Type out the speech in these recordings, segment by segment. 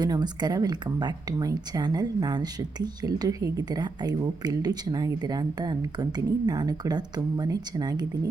ಎಲ್ರಿಗೂ ನಮಸ್ಕಾರ. Welcome back to my channel. ನಾನು ಶ್ರುತಿ. ಎಲ್ಲರೂ ಹೇಗಿದ್ದೀರಾ? ಐ ಹೋಪ್ ಎಲ್ಲರೂ ಚೆನ್ನಾಗಿದ್ದೀರಾ ಅಂತ ಅಂದ್ಕೊತೀನಿ ನಾನು ಕೂಡ ತುಂಬಾ ಚೆನ್ನಾಗಿದ್ದೀನಿ.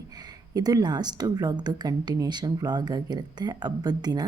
ಇದು ಲಾಸ್ಟ್ ವ್ಲಾಗ್ದು ಕಂಟಿನ್ಯೂಷನ್ ವ್ಲಾಗ್ ಆಗಿರುತ್ತೆ. ಹಬ್ಬದ ದಿನ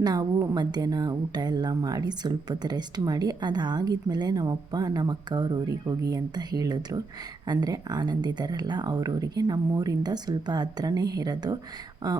ನಾವು ಮಧ್ಯಾಹ್ನ ಊಟ ಎಲ್ಲ ಮಾಡಿ ಸ್ವಲ್ಪ ಹೊತ್ತು ರೆಸ್ಟ್ ಮಾಡಿ, ಅದಾಗಿದ್ಮೇಲೆ ನಮ್ಮಪ್ಪ ನಮ್ಮ ಅಕ್ಕ ಅವ್ರ ಊರಿಗೆ ಹೋಗಿ ಅಂತ ಹೇಳಿದ್ರು. ಅಂದರೆ ಆನಂದಿದಾರಲ್ಲ ಅವ್ರ ಊರಿಗೆ. ನಮ್ಮೂರಿಂದ ಸ್ವಲ್ಪ ಹತ್ರನೇ ಇರೋದು.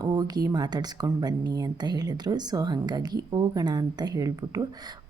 ಹೋಗಿ ಮಾತಾಡಿಸ್ಕೊಂಡು ಬನ್ನಿ ಅಂತ ಹೇಳಿದ್ರು. ಸೊ ಹಾಗಾಗಿ ಹೋಗೋಣ ಅಂತ ಹೇಳಿಬಿಟ್ಟು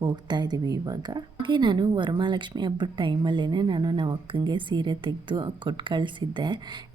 ಹೋಗ್ತಾ ಇದ್ದೀವಿ ಇವಾಗ. ಹಾಗೆ ನಾನು ವರಮಹಾಲಕ್ಷ್ಮಿ ಹಬ್ಬದ ಟೈಮಲ್ಲೇ ನಾನು ನಮ್ಮ ಅಕ್ಕಂಗೆ ಸೀರೆ ತೆಗೆದು ಕೊಟ್ಟು ಕಳಿಸಿದ್ದೆ.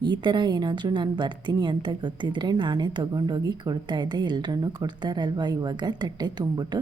ಈ ಥರ ಏನಾದರೂ ನಾನು ಬರ್ತೀನಿ ಅಂತ ಗೊತ್ತಿದ್ರೆ ನಾನೇ ತೊಗೊಂಡೋಗಿ ಕೊಡ್ತಾ ಇದ್ದೆ. ಎಲ್ಲರೂ ಕೊಡ್ತಾರಲ್ವ ಇವಾಗ? ತಟ್ಟೆ ತುಂಬಿಟ್ಟು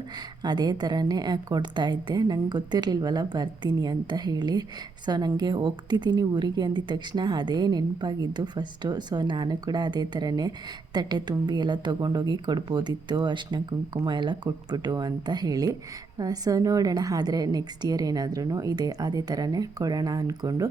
ಅದೇ ಥರನೇ ಕೊಡ್ತಾ ಇದ್ದೆ. ನಂಗೆ ಗೊತ್ತಿರಲಿಲ್ವಲ್ಲ, ಬರ್ತೀನಿ ಅಂತ ಹೇಳಿ. ಸೊ ನನಗೆ ಹೋಗ್ತಿದ್ದೀನಿ ಊರಿಗೆ ಅಂದಿದ ತಕ್ಷಣ ಅದೇ ನೆನಪಾಗಿದ್ದು ಫಸ್ಟು ಸೊ ನಾನು ಕೂಡ ಅದೇ ಥರನೇ ತಟ್ಟೆ ತುಂಬಿ ಎಲ್ಲ ತೊಗೊಂಡೋಗಿ ಕೊಡ್ಬೋದಿತ್ತು, ಅರ್ಶಿನ ಕುಂಕುಮ ಎಲ್ಲ ಕೊಟ್ಬಿಟ್ಟು ಅಂತ ಹೇಳಿ. ಸೊ ನೋಡೋಣ, ಆದರೆ ನೆಕ್ಸ್ಟ್ ಇಯರ್ ಏನಾದ್ರೂ ಇದೆ, ಅದೇ ಥರನೇ ಕೊಡೋಣ ಅಂದ್ಕೊಂಡು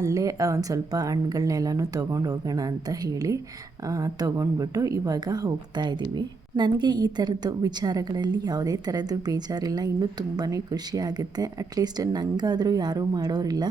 ಅಲ್ಲೇ ಒಂದು ಸ್ವಲ್ಪ ಹಣ್ಗಳನ್ನೆಲ್ಲನೂ ತೊಗೊಂಡು ಹೋಗೋಣ ಅಂತ ಹೇಳಿ ತೊಗೊಂಡ್ಬಿಟ್ಟು ಇವಾಗ ಹೋಗ್ತಾ ಇದ್ದೀವಿ ನನಗೆ ಈ ಥರದ್ದು ವಿಚಾರಗಳಲ್ಲಿ ಯಾವುದೇ ಥರದ್ದು ಬೇಜಾರಿಲ್ಲ, ಇನ್ನೂ ತುಂಬಾ ಖುಷಿ ಆಗುತ್ತೆ. ಅಟ್ಲೀಸ್ಟ್ ನನಗಾದರೂ ಯಾರೂ ಮಾಡೋರಿಲ್ಲ.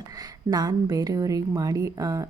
ನಾನು ಬೇರೆಯವ್ರಿಗೆ ಮಾಡಿ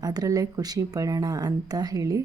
ಅದರಲ್ಲೇ ಖುಷಿ ಪಡೋಣ ಅಂತ ಹೇಳಿ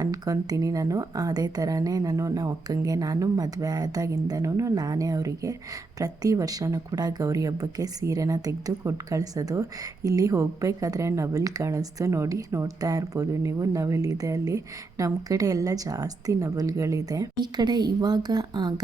ಅಂದ್ಕೊತೀನಿ ನಾನು. ಅದೇ ಥರನೇ ನಾನು ನಮ್ಮ ಅಕ್ಕಂಗೆ ನಾನು ಮದುವೆ ಆದಾಗಿಂದನೂ ನಾನೇ ಅವರಿಗೆ ಪ್ರತಿ ವರ್ಷವೂ ಕೂಡ ಗೌರಿ ಹಬ್ಬಕ್ಕೆ ಸೀರೆನ ತೆಗೆದು ಕೊಟ್ಟು ಕಳಿಸೋದು. ಇಲ್ಲಿ ಹೋಗಬೇಕಾದ್ರೆ ನವಿಲು ಕಾಣಿಸ್ತು ನೋಡಿ, ನೋಡ್ತಾ ಇರ್ಬೋದು ನೀವು. ನವಿಲಿದೆ ಅಲ್ಲಿ. ನಮ್ಮ ಕಡೆ ಎಲ್ಲ ಜಾಸ್ತಿ ನವಿಲುಗಳಿದೆ. ಈ ಕಡೆ ಇವಾಗ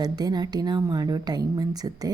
ಗದ್ದೆ ನಾಟಿನ ಮಾಡೋ ಟೈಮ್ ಅನಿಸುತ್ತೆ.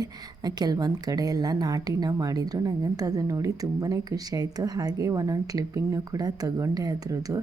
ಕೆಲವೊಂದು ಕಡೆ ಎಲ್ಲ ನಾಟಿನ ಮಾಡಿದರು. ನನಗಂತೂ ಅದು ನೋಡಿ ತುಂಬಾ ಖುಷಿಯಾಯಿತು ಹಾಗೆ ಒಂದೊಂದು ಕ್ಲಿಪ್ಪಿಂಗ್ನು ಕೂಡ ತಗೊಂಡೆ ಅದ್ರದ್ದು.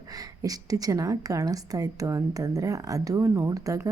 ಎಷ್ಟು ಚೆನ್ನಾಗಿ ಕಾಣಿಸ್ತಾ ಇತ್ತು ಅಂತಂದರೆ ಅದು ನೋಡಿದಾಗ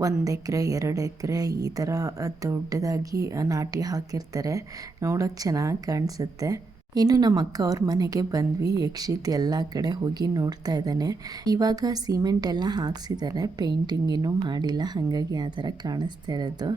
ಒಂದು ಎಕರೆ, ಎರಡು ಎಕರೆ ಈ ಥರ ದೊಡ್ಡದಾಗಿ ನಾಟಿ ಹಾಕಿರ್ತಾರೆ. ನೋಡೋಕೆ ಚೆನ್ನಾಗಿ ಕಾಣಿಸುತ್ತೆ. ಇನ್ನು ನಮ್ಮ ಅಕ್ಕ ಅವ್ರ ಮನೆಗೆ ಬಂದ್ವಿ, ಯಕ್ಷಿತ್ ಎಲ್ಲ ಕಡೆ ಹೋಗಿ ನೋಡ್ತಾ ಇದ್ದಾನೆ. ಇವಾಗ ಸಿಮೆಂಟ್ ಎಲ್ಲ ಹಾಕ್ಸಿದ್ದಾರೆ, ಪೇಂಟಿಂಗ್ ಇನ್ನೂ ಮಾಡಿಲ್ಲ, ಹಾಗಾಗಿ ಆ ಥರ ಕಾಣಿಸ್ತಾ ಇರೋದು.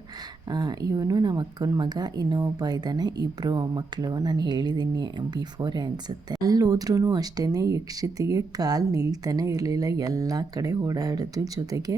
ಇವನು ನಮ್ಮ ಅಕ್ಕನ ಮಗ ಇನ್ನೊಬ್ಬ ಇದ್ದಾನೆ ಇಬ್ಬರು ಮಕ್ಕಳು, ನಾನು ಹೇಳಿದ್ದೀನಿ ಬಿಫೋರೇ ಅನಿಸುತ್ತೆ. ಅಲ್ಲಿ ಹೋದ್ರೂ ಅಷ್ಟೇ ಯಕ್ಷಿತಿಗೆ ಕಾಲು ನಿಲ್ತಾನೆ ಇರಲಿಲ್ಲ, ಎಲ್ಲ ಕಡೆ ಓಡಾಡೋದು ಜೊತೆಗೆ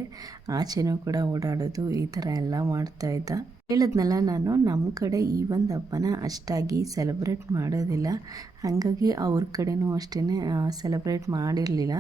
ಆಚೆನೂ ಕೂಡ ಓಡಾಡೋದು ಈ ಥರ ಎಲ್ಲ ಮಾಡ್ತಾ ಇದ್ದ. ಹೇಳಿದ್ನಲ್ಲ ನಾನು ನಮ್ಮ ಕಡೆ ಈ ಒಂದು ಹಬ್ಬನ ಅಷ್ಟಾಗಿ ಸೆಲೆಬ್ರೇಟ್ ಮಾಡೋದಿಲ್ಲ. ಹಾಗಾಗಿ ಅವ್ರ ಕಡೆನೂ ಅಷ್ಟೇ ಸೆಲೆಬ್ರೇಟ್ ಮಾಡಿರಲಿಲ್ಲ.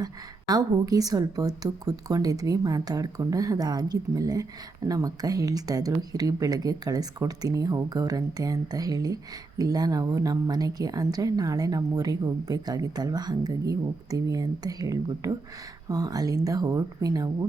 ನಾವು ಹೋಗಿ ಸ್ವಲ್ಪ ಹೊತ್ತು ಕೂತ್ಕೊಂಡಿದ್ವಿ, ಮಾತಾಡಿಕೊಂಡು ಅದಾಗಿದ್ಮೇಲೆ ನಮ್ಮ ಅಕ್ಕ ಹೇಳ್ತಾಯಿದ್ರು ಹಿರಿ ಬೆಳಗ್ಗೆ ಕಳಿಸ್ಕೊಡ್ತೀನಿ ಹೋಗೋರಂತೆ ಅಂತ ಹೇಳಿ. ಇಲ್ಲ ನಾವು ನಮ್ಮ ಮನೆಗೆ, ಅಂದರೆ ನಾಳೆ ನಮ್ಮ ಊರಿಗೆ ಹೋಗಬೇಕಾಗಿತ್ತಲ್ವ? ಹಾಗಾಗಿ ಹೋಗ್ತೀವಿ ಅಂತ ಹೇಳಿಬಿಟ್ಟು ಅಲ್ಲಿಂದ ಹೊರಟ್ವಿ ನಾವು.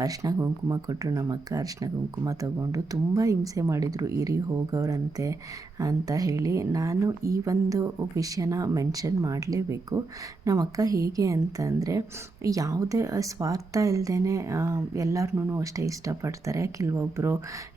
ಅರಿಶಿನ ಕುಂಕುಮ ಕೊಟ್ಟರು ನಮ್ಮ ಅಕ್ಕ ಅರಿಶಿನ ಕುಂಕುಮ ತಗೊಂಡು ತುಂಬ ಹಿಂಸೆ ಮಾಡಿದರು, ಇರಿ ಹೋಗೋರಂತೆ ಅಂತ ಹೇಳಿ. ನಾನು ಈ ಒಂದು ವಿಷಯನ ಮೆನ್ಷನ್ ಮಾಡಲೇಬೇಕು. ನಮ್ಮ ಅಕ್ಕ ಹೇಗೆ ಅಂತಂದರೆ, ಯಾವುದೇ ಸ್ವಾರ್ಥ ಇಲ್ಲದೇ ಎಲ್ಲರನ್ನೂ ಅಷ್ಟೇ ಇಷ್ಟಪಡ್ತಾರೆ. ಕೆಲವೊಬ್ಬರು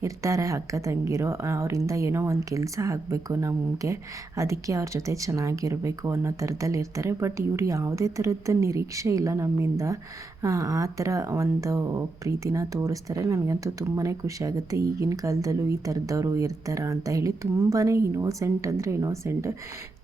ಇರ್ತಾರೆ ಅಕ್ಕ ತಂಗಿರು, ಅವರಿಂದ ಏನೋ ಒಂದು ಕೆಲಸ ಆಗಬೇಕು ನಮಗೆ. ಅದಕ್ಕೆ ಅವ್ರ ಜೊತೆ ಚೆನ್ನಾಗಿರಬೇಕು ಅನ್ನೋ ಥರದಲ್ಲಿ ಇರ್ತಾರೆ. ಬಟ್ ಇವರು ಯಾವುದೇ ಥರದ ನಿರೀಕ್ಷೆ ಇಲ್ಲ ನಮ್ಮಿಂದ. ಆ, ಥರ ಒಂದು ಪ್ರೀತಿನ ತೋರಿಸ್ತಾರೆ. ನನಗಂತೂ ತುಂಬಾ ಖುಷಿ ಆಗುತ್ತೆ. ಈಗಿನ ಕಾಲದಲ್ಲೂ ಈ ಥರದವರು ಇರ್ತಾರ ಅಂತ ಹೇಳಿ ತುಂಬಾ ಇನೋಸೆಂಟ್ ಅಂದರೆ ಇನೋಸೆಂಟ್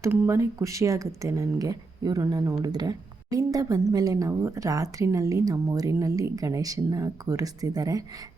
ತುಂಬಾ ಖುಷಿಯಾಗುತ್ತೆ ನನಗೆ ಇವ್ರನ್ನ ನೋಡಿದ್ರೆ. ಅಲ್ಲಿಂದ ಬಂದಮೇಲೆ ನಾವು ರಾತ್ರಿನಲ್ಲಿ ನಮ್ಮ ಊರಿನಲ್ಲಿ ಗಣೇಶನ ಕೂರಿಸ್ತಿದ್ದಾರೆ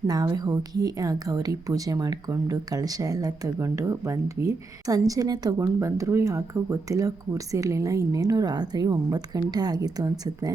ನಾವೇ ಹೋಗಿ ಗೌರಿ ಪೂಜೆ ಮಾಡಿಕೊಂಡು ಕಳಶ ಎಲ್ಲ ತಗೊಂಡು ಬಂದ್ವಿ. ಸಂಜೆನೆ ತಗೊಂಡು ಬಂದರು, ಯಾಕೋ ಗೊತ್ತಿಲ್ಲ, ಕೂರಿಸಿರ್ಲಿಲ್ಲ. ಇನ್ನೇನು ರಾತ್ರಿ ಒಂಬತ್ತು ಗಂಟೆ ಆಗಿತ್ತು ಅನಿಸುತ್ತೆ.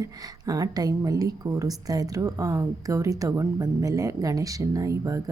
ಆ ಟೈಮಲ್ಲಿ ಕೂರಿಸ್ತಾ ಇದ್ರು. ಗೌರಿ ತಗೊಂಡು ಬಂದಮೇಲೆ ಗಣೇಶನ ಇವಾಗ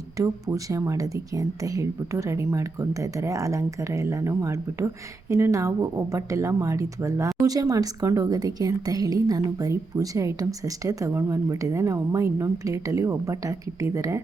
ಇಟ್ಟು ಪೂಜೆ ಮಾಡೋದಕ್ಕೆ ಅಂತ ಹೇಳ್ಬಿಟ್ಟು ರೆಡಿ ಮಾಡ್ಕೊತಾ ಇದ್ದಾರೆ ಅಲಂಕಾರ ಎಲ್ಲನೂ ಮಾಡಿಬಿಟ್ಟು. ಇನ್ನು ನಾವು ಒಬ್ಬಟ್ಟೆಲ್ಲ ಮಾಡಿದ್ವಲ್ಲ, ಪೂಜೆ ಮಾಡಿಸ್ಕೊಂಡು ಹೋಗೋದಕ್ಕೆ ಅಂತ ಹೇಳಿ ನಾನು ಬರೀ ಪೂಜೆ ಐಟಮ್ಸ್ ಅಷ್ಟೇ ತೊಗೊಂಡು ಬಂದುಬಿಟ್ಟಿದ್ದೆ. ನಮ್ಮಮ್ಮ ಇನ್ನೊಂದು ಪ್ಲೇಟಲ್ಲಿ ಒಬ್ಬಟ್ಟು ಹಾಕಿಟ್ಟಿದ್ದಾರೆ.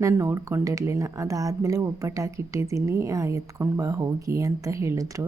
ನಾನು ನೋಡ್ಕೊಂಡಿರಲಿಲ್ಲ. ಅದಾದಮೇಲೆ ಒಬ್ಬಟ್ಟು ಹಾಕಿಟ್ಟಿದ್ದೀನಿ. ಎತ್ಕೊಂಡು ಬಾ, ಹೋಗಿ ಅಂತ ಹೇಳಿದ್ರು.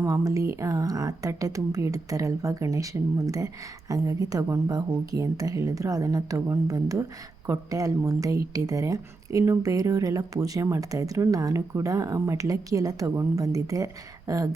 ಮಾಮೂಲಿ ಆ ತಟ್ಟೆ ತುಂಬಿ ಇಡ್ತಾರಲ್ವ ಗಣೇಶನ ಮುಂದೆ. ಹಾಗಾಗಿ ತೊಗೊಂಡು ಬಾ, ಹೋಗಿ ಅಂತ ಹೇಳಿದ್ರು. ಅದನ್ನು ತೊಗೊಂಡು ಬಂದು ಕೊಟ್ಟೆ ಅಲ್ಲಿ ಮುಂದೆ ಇಟ್ಟಿದ್ದಾರೆ. ಇನ್ನು ಬೇರೆಯವರೆಲ್ಲ ಪೂಜೆ ಮಾಡ್ತಾಯಿದ್ರು ನಾನು ಕೂಡ ಮಡ್ಲಕ್ಕಿ ಎಲ್ಲ ತೊಗೊಂಡು ಬಂದಿದ್ದೆ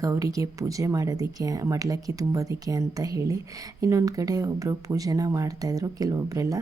ಗೌರಿಗೆ ಪೂಜೆ ಮಾಡೋದಕ್ಕೆ, ಮಡ್ಲಕ್ಕಿ ತುಂಬೋದಕ್ಕೆ ಅಂತ ಹೇಳಿ. ಇನ್ನೊಂದು ಕಡೆ ಒಬ್ಬರು ಪೂಜೆನ ಮಾಡ್ತಾಯಿದ್ರು ಕೆಲವೊಬ್ಬರೆಲ್ಲ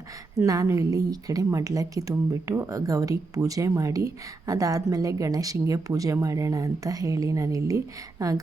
ನಾನು ಇಲ್ಲಿ ಈ ಕಡೆ ಮಡ್ಲಕ್ಕಿ ತುಂಬಿಟ್ಟು ಗೌರಿಗೆ ಪೂಜೆ ಮಾಡಿ, ಅದಾದಮೇಲೆ ಗಣೇಶನಿಗೆ ಪೂಜೆ ಮಾಡೋಣ ಅಂತ ಹೇಳಿ ನಾನಿಲ್ಲಿ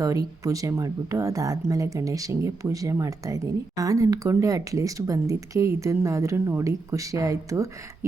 ಗೌರಿಗೆ ಪೂಜೆ ಮಾಡಿಬಿಟ್ಟು ಅದಾದಮೇಲೆ ಗಣೇಶನಿಗೆ ಪೂಜೆ ಮಾಡ್ತಾಯಿದ್ದೀನಿ ನಾನು ಅಂದ್ಕೊಂಡೆ ಅಟ್ಲೀಸ್ಟ್ ಬಂದಿದ್ದಕ್ಕೆ ಇದನ್ನಾದರೂ ನೋಡಿ ಖುಷಿ ಆಯಿತು.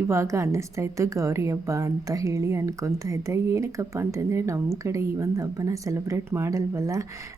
ಇವಾಗ ಅನ್ನಿಸ್ತಾ ಇತ್ತು, ಗೌರಿ ಹಬ್ಬ ಅಂತ ಹೇಳಿ ಅನ್ಕೊತಾ ಇದ್ದೆ. ಏನಕ್ಕಪ್ಪ ಅಂತಂದರೆ ನಮ್ಮ ಕಡೆ ಈ ಒಂದು ಹಬ್ಬನ ಸೆಲೆಬ್ರೇಟ್ ಮಾಡಲ್ವಲ್ಲ?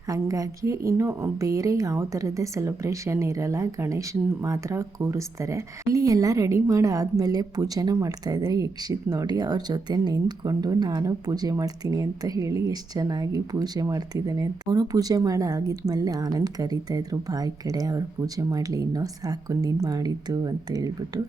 ಹಾಗಾಗಿ ಇನ್ನೂ ಬೇರೆ ಯಾವ ಥರದ್ದೇ ಸೆಲೆಬ್ರೇಷನ್ ಇರಲ್ಲ, ಗಣೇಶನ್ ಮಾತ್ರ ಕೂರಿಸ್ತಾರೆ. ಇಲ್ಲಿ ಎಲ್ಲ ರೆಡಿ ಮಾಡಿ ಆದಮೇಲೆ ಪೂಜೆನ ಮಾಡ್ತಾ ಇದ್ದಾರೆ. ಯಕ್ಷಿತ್ ನೋಡಿ, ಅವ್ರ ಜೊತೆ ನಿಂತ್ಕೊಂಡು ನಾನು ಪೂಜೆ ಮಾಡ್ತೀನಿ ಅಂತ ಹೇಳಿ ಎಷ್ಟು ಚೆನ್ನಾಗಿ ಪೂಜೆ ಮಾಡ್ತಿದ್ದಾನೆ ಅಂತ. ಅವನು ಪೂಜೆ ಮಾಡಿ ಆಗಿದ್ಮೇಲೆ ಆನಂದ್ ಕರಿತಾ ಇದ್ರು. ಬಾಯಿ ಕಡೆ, ಅವ್ರು ಪೂಜೆ ಮಾಡಲಿ, ಇನ್ನೂ ಸಾಕು, ನೀನು ಮಾಡಿದ್ದು ಅಂತ ಹೇಳ್ಬಿಟ್ಟು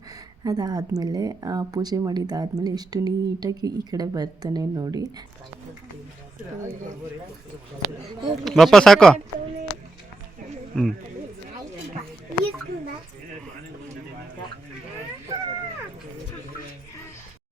ಅದಾದಮೇಲೆ ಪೂಜೆ ಮಾಡಿದ್ದಾದಮೇಲೆ ಎಷ್ಟು ನೀಟಾಗಿ ಈ ಕಡೆ ಬರ್ತಾನೆ ನೋಡಿ. ಸಾಕು. ಹ್ಞೂ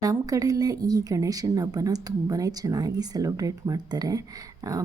ನಮ್ಮ ಕಡೆಯೆಲ್ಲ ಈ ಗಣೇಶನ ಹಬ್ಬನ ತುಂಬಾ ಚೆನ್ನಾಗಿ ಸೆಲೆಬ್ರೇಟ್ ಮಾಡ್ತಾರೆ.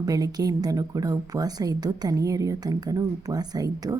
ಬೆಳಗ್ಗೆಯಿಂದನೂ ಕೂಡ ಉಪವಾಸ ಇದ್ದು, ತನಿ ಎರಿಯೋ ತನಕನೂ ಉಪವಾಸ ಇದ್ದು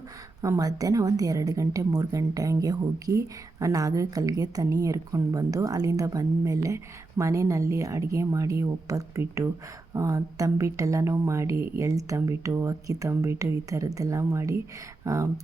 ಮಧ್ಯಾಹ್ನ ಒಂದು ಎರಡು ಗಂಟೆ, ಮೂರು ಗಂಟೆ ಹಂಗೆ ಹೋಗಿ ನಾಗರ ನಾಗರಕಲ್ಲಿಗೆ ತನಿ ಎರ್ಕೊಂಡು ಬಂದು ಅಲ್ಲಿಂದ ಬಂದಮೇಲೆ ಮನೆಯಲ್ಲಿ ಅಡುಗೆ ಮಾಡಿ ಒಪ್ಪತ್ಬಿಟ್ಟು ತಂಬಿಟ್ಟೆಲ್ಲನೂ ಮಾಡಿ, ಎಳ್ಳು ತಂಬಿಟ್ಟು, ಅಕ್ಕಿ ತಂಬಿಟ್ಟು ಈ ಥರದ್ದೆಲ್ಲ ಮಾಡಿ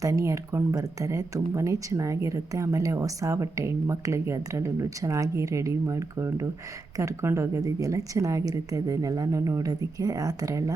ತನಿ ಹರ್ಕೊಂಡು ಬರ್ತಾರೆ. ತುಂಬಾ ಚೆನ್ನಾಗಿರುತ್ತೆ. ಆಮೇಲೆ ಹೊಸ ಬಟ್ಟೆ ಹೆಣ್ಮಕ್ಳಿಗೆ ಅದರಲ್ಲೂ ಚೆನ್ನಾಗಿ ರೆಡಿ ಮಾಡಿಕೊಂಡು ಕರ್ಕೊಂಡು ಹೋಗೋದಿದೆಯಲ್ಲ ಚೆನ್ನಾಗಿರುತ್ತೆ ಅದನ್ನೆಲ್ಲನೂ ನೋಡೋದಕ್ಕೆ. ಆ ಥರ ಎಲ್ಲ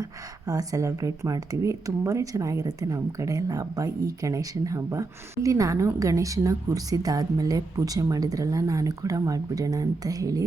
ಸೆಲೆಬ್ರೇಟ್ ಮಾಡ್ತೀವಿ. ತುಂಬಾ ಚೆನ್ನಾಗಿರುತ್ತೆ ನಮ್ಮ ಕಡೆ ಎಲ್ಲ ಹಬ್ಬ, ಈ ಗಣೇಶನ ಹಬ್ಬ. ಇಲ್ಲಿ ನಾನು ಗಣೇಶನ ಕೂರಿಸಿದ್ದಾದ್ಮೇಲೆ ಪೂಜೆ ಮಾಡಿದ್ರಲ್ಲ, ನಾನು ಕೂಡ ಮಾಡಿಬಿಡೋಣ ಅಂತ ಹೇಳಿ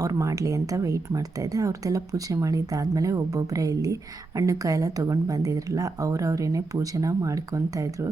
ಅವ್ರು ಮಾಡಲಿ ಅಂತ ವೆಯ್ಟ್ ಮಾಡ್ತಾಯಿದ್ದೆ ಅವ್ರದ್ದೆಲ್ಲ ಪೂಜೆ ಮಾಡಿದ್ದಾದಮೇಲೆ ಒಬ್ಬೊಬ್ಬರೇ ಇಲ್ಲಿ ಹಣ್ಣು ಕಾಯೆಲ್ಲ ತೊಗೊಂಡು ಬಂದಿದ್ರಲ್ಲ, ಅವ್ರವ್ರೇನೆ ಪೂಜೆನ ಮಾಡ್ಕೊತಾ ಇದ್ರು.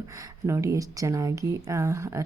ನೋಡಿ ಎಷ್ಟು ಚೆನ್ನಾಗಿ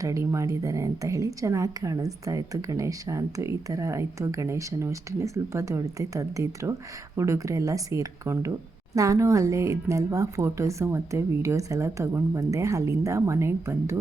ರೆಡಿ ಮಾಡಿದ್ದಾರೆ ಅಂತ ಹೇಳಿ ಚೆನ್ನಾಗಿ ಕಾಣಿಸ್ತಾ ಇತ್ತು ಗಣೇಶ ಅಂತೂ. ಈ ಥರ ಆಯಿತು ಗಣೇಶನೂ ಅಷ್ಟೇ ಸ್ವಲ್ಪ ದೊಡ್ಡದೇ ತದ್ದಿದ್ರು ಹುಡುಗರೆಲ್ಲ ಸೇರಿಕೊಂಡು. ನಾನು ಅಲ್ಲೇ ಇದ್ನಲ್ವ ಫೋಟೋಸು ಮತ್ತು ವೀಡಿಯೋಸ್ ಎಲ್ಲ ತೊಗೊಂಡು ಬಂದೆ. ಅಲ್ಲಿಂದ ಮನೆಗೆ ಬಂದು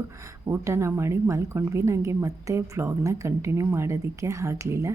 ಊಟನ ಮಾಡಿ ಮಲ್ಕೊಂಡ್ವಿ. ನನಗೆ ಮತ್ತೆ ವ್ಲಾಗ್ನ ಕಂಟಿನ್ಯೂ ಮಾಡೋದಕ್ಕೆ ಆಗಲಿಲ್ಲ.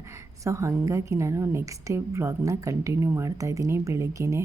ಸೊ ಹಾಗಾಗಿ ನಾನು ನೆಕ್ಸ್ಟ್ ಡೇ ವ್ಲಾಗ್ನ ಕಂಟಿನ್ಯೂ ಮಾಡ್ತಾ ಇದ್ದೀನಿ ಬೆಳಗ್ಗೆನೇ.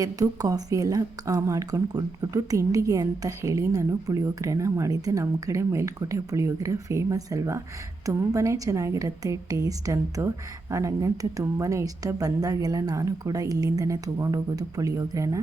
ಎದ್ದು ಕಾಫಿ ಎಲ್ಲ ಮಾಡ್ಕೊಂಡು ಕುಡಿದ್ಬಿಟ್ಟು ತಿಂಡಿಗೆ ಅಂತ ಹೇಳಿ ನಾನು ಪುಳಿಯೋಗರೆನ ಮಾಡಿದ್ದೆ. ನಮ್ಮ ಕಡೆ ಮೇಲ್ಕೋಟೆ ಪುಳಿಯೋಗರೆ ಫೇಮಸ್ ಅಲ್ವಾ? ತುಂಬಾ ಚೆನ್ನಾಗಿರುತ್ತೆ ಟೇಸ್ಟ್ ಅಂತೂ. ನನಗಂತೂ ತುಂಬಾ ಇಷ್ಟ. ಬಂದಾಗೆಲ್ಲ ನಾನು ಕೂಡ ಇಲ್ಲಿಂದನೇ ತೊಗೊಂಡೋಗೋದು ಪುಳಿಯೋಗರೆನ.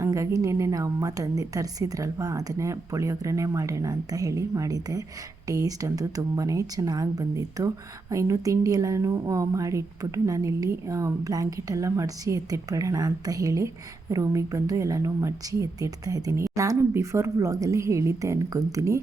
ಹಂಗಾಗಿ ನಿನ್ನೆ ನಮ್ಮ ಅಮ್ಮ ತಂದು, ತರಿಸಿದ್ರಲ್ವಾ? ಅದನ್ನೇ ಪುಳಿಯೋಗರೆನೇ ಮಾಡೋಣ ಅಂತ ಹೇಳಿ ಮಾಡಿದ್ದೆ. ಟೇಸ್ಟ್ ಅಂತೂ ತುಂಬಾ ಚೆನ್ನಾಗಿ ಬಂದಿತ್ತು. ಇನ್ನು ತಿಂಡಿ ಎಲ್ಲನೂ ಮಾಡಿಟ್ಬಿಟ್ಟು ನಾನಿಲ್ಲಿ ಬ್ಲ್ಯಾಂಕೆಟ್ ಎಲ್ಲ ಮಡಿಸಿ ಎತ್ತಿಟ್ಬಿಡೋಣ ಅಂತ ಹೇಳಿ ರೂಮಿಗೆ ಬಂದು ಎಲ್ಲನೂ ಮಡಚಿ ಎತ್ತಿಡ್ತಾ ಇದ್ದೀನಿ. ನಾನು ಬಿಫೋರ್ ವ್ಲಾಗಲ್ಲಿ ಹೇಳಿದ್ದೆ ಅಂದ್ಕೊತೀನಿ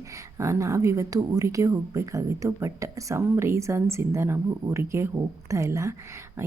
ನಾವಿವತ್ತು ಊರಿಗೆ ಹೋಗಬೇಕಾಗಿತ್ತು, ಬಟ್ ಸಮ್ ರೀಸನ್ಸಿಂದ ನಾವು ಊರಿಗೆ ಹೋಗ್ತಾ ಇಲ್ಲ.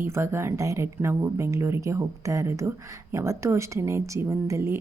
ಇವಾಗ ಡೈರೆಕ್ಟ್ ನಾವು ಬೆಂಗಳೂರಿಗೆ ಹೋಗ್ತಾ ಇರೋದು. ಯಾವತ್ತೂ ಅಷ್ಟೇ ಜೀವನದಲ್ಲಿ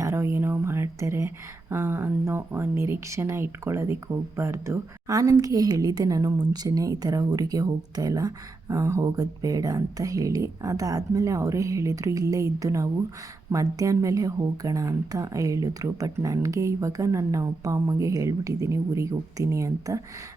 ಯಾರೋ ಏನೋ ಮಾಡ್ತಾರೆ ಅನ್ನೋ ನಿರೀಕ್ಷೆನ ಇಟ್ಕೊಳ್ಳೋದಕ್ಕೆ ಹೋಗಬಾರ್ದು. ಆನಂದ್ಗೆ ಹೇಳಿದ್ದೆ ನಾನು ಮುಂಚೆನೇ ಈ ಥರ ಊರಿಗೆ ಹೋಗ್ತಾ ಇಲ್ಲ ಹೋಗೋದು ಬೇಡ ಅಂತ ಹೇಳಿ. ಅದಾದಮೇಲೆ ಅವರೇ ಹೇಳಿದರು, ಇಲ್ಲೇ ಇದ್ದು ನಾವು ಮಧ್ಯಾಹ್ನ ಮೇಲೆ ಹೋಗೋಣ ಅಂತ ಹೇಳಿದ್ರು. ಬಟ್ ನನಗೆ ಇವಾಗ ನನ್ನ ಅಪ್ಪ ಅಮ್ಮಗೆ ಹೇಳಿಬಿಟ್ಟಿದ್ದೀನಿ, ಊರಿಗೆ ಹೋಗ್ತೀನಿ ಅಂತ.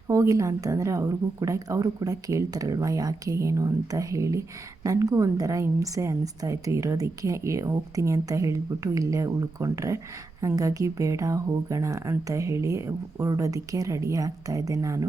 ಹೋಗಿಲ್ಲ ಅಂತಂದರೆ ಅವ್ರಿಗೂ ಕೂಡ, ಅವರು ಕೂಡ ಕೇಳ್ತಾರಲ್ವ ಯಾಕೆ ಏನು ಅಂತ ಹೇಳಿ. ನನಗೂ ಒಂಥರ ಹಿಂಸೆ ಅನ್ನಿಸ್ತಾ ಇತ್ತು ಇರೋದಕ್ಕೆ. ಹೋಗ್ತೀನಿ ಅಂತ ಹೇಳಿಬಿಟ್ಟು ಇಲ್ಲೇ ಉಳ್ಕೊಂಡ್ರೆ. ಹಾಗಾಗಿ ಬೇಡ, ಹೋಗೋಣ ಅಂತ ಹೇಳಿ ಹೊರಡೋದಕ್ಕೆ ರೆಡಿ ಆಗ್ತಾ ಇದ್ದೆ ನಾನು.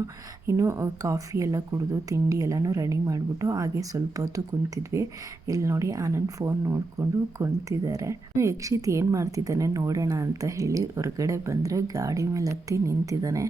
ಇನ್ನು ಕಾಫಿ ಎಲ್ಲ ಕುಡಿದು, ತಿಂಡಿ ಎಲ್ಲನೂ ರೆಡಿ ಮಾಡಿಬಿಟ್ಟು ಹಾಗೆ ಸ್ವಲ್ಪ ಹೊತ್ತು ಕುಂತಿದ್ವಿ. ಇಲ್ಲಿ ನೋಡಿ ಆನಂದ್ ಫೋನ್ ನೋಡಿಕೊಂಡು ಕುಂತಿದ್ದಾರೆ ಯಕ್ಷಿತ್ ಏನು ಮಾಡ್ತಿದ್ದಾನೆ ನೋಡೋಣ ಅಂತ ಹೇಳಿ ಹೊರಗಡೆ ಬಂದರೆ ಗಾಡಿ ಮೇಲೆ ಹತ್ತಿ ನಿಂತಿದ್ದಾನೆ.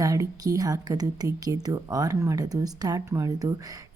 ಗಾಡಿ ಕೀ ಹಾಕೋದು ತೆಗೆಯೋದು ಆನ್ ಮಾಡೋದು ಸ್ಟಾರ್ಟ್ ಮಾಡೋದು,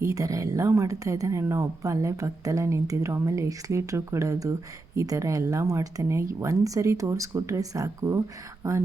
ಈ ಥರ ಎಲ್ಲ ಮಾಡ್ತಾ ಇದ್ದಾನೆ. ನಾವು ಅಪ್ಪ ಅಲ್ಲೇ ಪಕ್ಕದಲ್ಲೇ ನಿಂತಿದ್ರು. ಆಮೇಲೆ ಎಕ್ಸ್ಲೀಟ್ರು ಕೊಡೋದು ಈ ಥರ ಎಲ್ಲ ಮಾಡ್ತಾನೆ. ಒಂದು ಸರಿ ತೋರಿಸ್ಕೊಟ್ರೆ ಸಾಕು.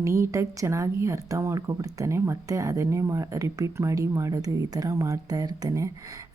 ನೀಟಾಗಿ ಚೆನ್ನಾಗಿ ಅರ್ಥ ಮಾಡ್ಕೊಬಿಡ್ತಾನೆ. ಮತ್ತು ಅದನ್ನೇ ಮಾ ರಿಪೀಟ್ ಮಾಡಿ ಮಾಡೋದು ಈ ಥರ ಮಾಡ್ತಾ ಇರ್ತಾನೆ.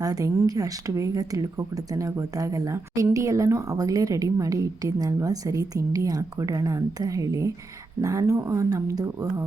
ಅದು ಹೆಂಗೆ ಅಷ್ಟು ಬೇಗ ತಿಳ್ಕೊಬಿಡ್ತಾನೆ ಗೊತ್ತಾಗಲ್ಲ. ತಿಂಡಿ ಎಲ್ಲನೂ ಅವಾಗಲೇ ರೆಡಿ ಮಾಡಿ ಇಟ್ಟಿದ್ನಲ್ವ? ಸರಿ, ತಿಂಡಿ ಹಾಕ್ಕೊಡೋಣ ಅಂತ ಹೇಳಿ. ನಾನು ನಮ್ಮದು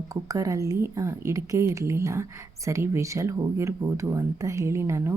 ಕುಕ್ಕರಲ್ಲಿ ಇಡಿಕೆ ಇರಲಿಲ್ಲ. ಸರಿ ವಿಷಲ್ ಹೋಗಿರ್ಬೋದು ಅಂತ ಹೇಳಿ ನಾನು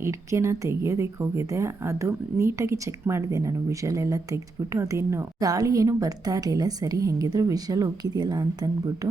ಇಡಿಕೆನ ತೆಗೆಯೋದಕ್ಕೆ ಹೋಗಿದ್ದೆ. ಅದು ನೀಟಾಗಿ ಚೆಕ್ ಮಾಡಿದೆ ನಾನು ವಿಷಲ್ ಎಲ್ಲ ತೆಗೆದುಬಿಟ್ಟು ಅದೇನು ಗಾಳಿ ಏನು ಬರ್ತಾ ಇರಲಿಲ್ಲ. ಸರಿ ಹೆಂಗಿದ್ರು ವಿಷಲ್ ಹೋಗಿದೆಯಲ್ಲ ಅಂತ ಅಂದ್ಬಿಟ್ಟು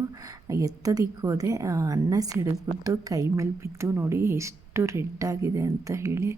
ಎತ್ತೋದಿಕ್ಕೆ ಹೋದೆ. ಆ, ಅನ್ನ ಸಿಡಿದ್ಬಿಟ್ಟು ಕೈ ಮೇಲೆ ಬಿದ್ದು ನೋಡಿ ಎಷ್ಟು ರೆಡ್ ಆಗಿದೆ ಅಂತ ಹೇಳಿ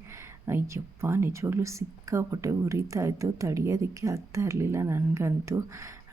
ಅಯ್ಯಪ್ಪ ನಿಜವಾಗ್ಲೂ ಸಿಕ್ಕಾಪಟ್ಟೆ ಉರಿತಾ ಇತ್ತು. ತಡೆಯೋದಕ್ಕೆ ಆಗ್ತಾ ಇರಲಿಲ್ಲ ನನಗಂತೂ.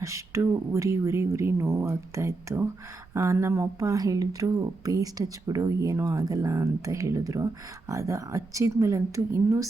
ಅಷ್ಟು ಉರಿ ಉರಿ ಉರಿ ನೋವಾಗ್ತಾ ಇತ್ತು. ಆ, ನಮ್ಮಪ್ಪ ಹೇಳಿದ್ರು ಪೇಸ್ಟ್ ಹಚ್ಬಿಡು ಏನೂ ಆಗಲ್ಲ ಅಂತ ಹೇಳಿದ್ರು. ಅದು ಹಚ್ಚಿದ ಮೇಲಂತೂ ಇನ್ನೂ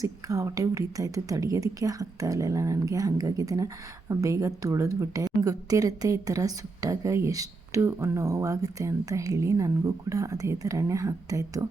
ಉರಿತಾ ಇತ್ತು. ತಡೆಯೋದಕ್ಕೆ ಆಗ್ತಾ ಇರಲಿಲ್ಲ. ನನಗೆ ಹಾಗಾಗಿ ಇದನ್ನು ಬೇಗ ತುಳಿದ್ಬಿಟ್ಟೆ. ಗೊತ್ತಿರುತ್ತೆ ಈ ಥರ ಸುಟ್ಟಾಗ ಎಷ್ಟು ಎಷ್ಟು ನೋವಾಗುತ್ತೆ ಅಂತ ಹೇಳಿ ನನಗೂ ಕೂಡ ಅದೇ ಥರನೇ ಆಗ್ತಾಯಿತ್ತು.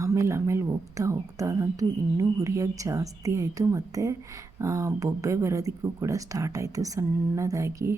ಆಮೇಲೆ ಆಮೇಲೆ ಹೋಗ್ತಾ ಹೋಗ್ತಾ ಅದಂತೂ ಇನ್ನೂ ಉರಿಯಾಗಿ ಜಾಸ್ತಿ ಆಯಿತು. ಮತ್ತು ಬೊಬ್ಬೆ ಬರೋದಕ್ಕೂ ಕೂಡ ಸ್ಟಾರ್ಟ್ ಆಯಿತು ಸಣ್ಣದಾಗಿ.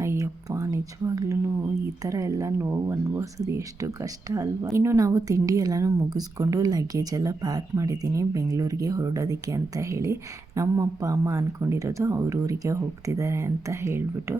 ಅಯ್ಯಪ್ಪ ನಿಜವಾಗ್ಲೂ ಈ ಥರ ಎಲ್ಲ ನೋವು ಅನುಭವಿಸೋದು ಎಷ್ಟು ಕಷ್ಟ ಅಲ್ವಾ? ಇನ್ನು ನಾವು ತಿಂಡಿ ಎಲ್ಲಾನು ಮುಗಿಸ್ಕೊಂಡು ಲಗೇಜ್ ಎಲ್ಲ ಪ್ಯಾಕ್ ಮಾಡಿದ್ದೀನಿ, ಬೆಂಗಳೂರಿಗೆ ಹೊರಡೋದಕ್ಕೆ ಅಂತ ಹೇಳಿ. ನಮ್ಮ ಅಪ್ಪ ಅಮ್ಮ ಅಂದ್ಕೊಂಡಿರೋದು ಅವ್ರೂರಿಗೆ ಹೋಗ್ತಿದ್ದಾರೆ ಅಂತ ಹೇಳಿಬಿಟ್ಟು.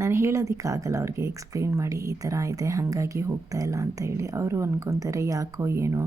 ನಾನು ಹೇಳೋದಕ್ಕಾಗಲ್ಲ, ಅವ್ರಿಗೆ ಎಕ್ಸ್ಪ್ಲೇನ್ ಮಾಡಿ ಈ ಥರ ಇದೆ, ಹಾಗಾಗಿ ಹೋಗ್ತಾ ಇಲ್ಲ ಅಂತ ಹೇಳಿ. ಅವರು ಅಂದ್ಕೊತಾರೆ ಯಾಕೋ ಏನೋ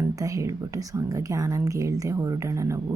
ಅಂತ ಹೇಳಿಬಿಟ್ಟು. ಸೊ ಹಂಗಾಗಿ ಆನಂದ್ಗೆ ಹೇಳ್ದೆ, ಹೊರಡೋಣ ನಾವು.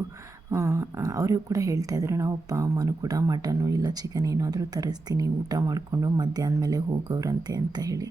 ಅವರು ಕೂಡ ಹೇಳ್ತಾ ಇದ್ರು ನಾವು ಅಪ್ಪ ಅಮ್ಮನೂ ಕೂಡ ಮಟನ್ನು ಇಲ್ಲ ಚಿಕನ್ ಏನಾದರೂ ತರಿಸ್ತೀನಿ ಊಟ ಮಾಡಿಕೊಂಡು ಮಧ್ಯಾಹ್ನ ಮೇಲೆ ಹೋಗೋರಂತೆ ಅಂತ ಹೇಳಿ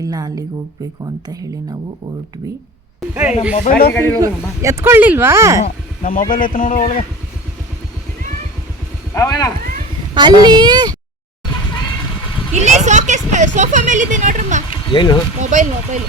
ಇಲ್ಲ ಅಲ್ಲಿಗೆ ಹೋಗಬೇಕು ಅಂತ ಹೇಳಿ ನಾವು ಹೊರಟ್ವಿ. ನಮ್ಮ ಮೊಬೈಲ್ ಎತ್ಕೊಳ್ಳಿಲ್ವಾ? ನಮ್ಮ ಮೊಬೈಲ್ ಎತ್ತು ನೋಡು ಒಳಗೆ. ಅಲ್ಲಿ ಇಲ್ಲಿ ಸೋಕೇಸ್ ಸೋಫಾ ಮೇಲಿದೆ ನೋಡ್ರಮ್ಮ. ಏನು? ಮೊಬೈಲ್ ಮೊಬೈಲ್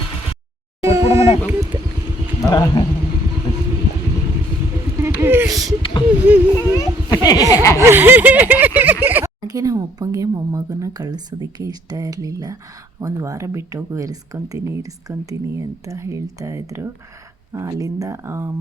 ಹಾಗೆ ನಮ್ಮ ಅಪ್ಪಂಗೆ ಮೊಮ್ಮಗನ ಕಳಿಸೋದಕ್ಕೆ ಇಷ್ಟ ಇರಲಿಲ್ಲ. ಒಂದು ವಾರ ಬಿಟ್ಟೋಗು, ಇರಿಸ್ಕೊತೀನಿ ಇರಿಸ್ಕೊತೀನಿ ಅಂತ ಹೇಳ್ತಾ ಇದ್ರು. ಅಲ್ಲಿಂದ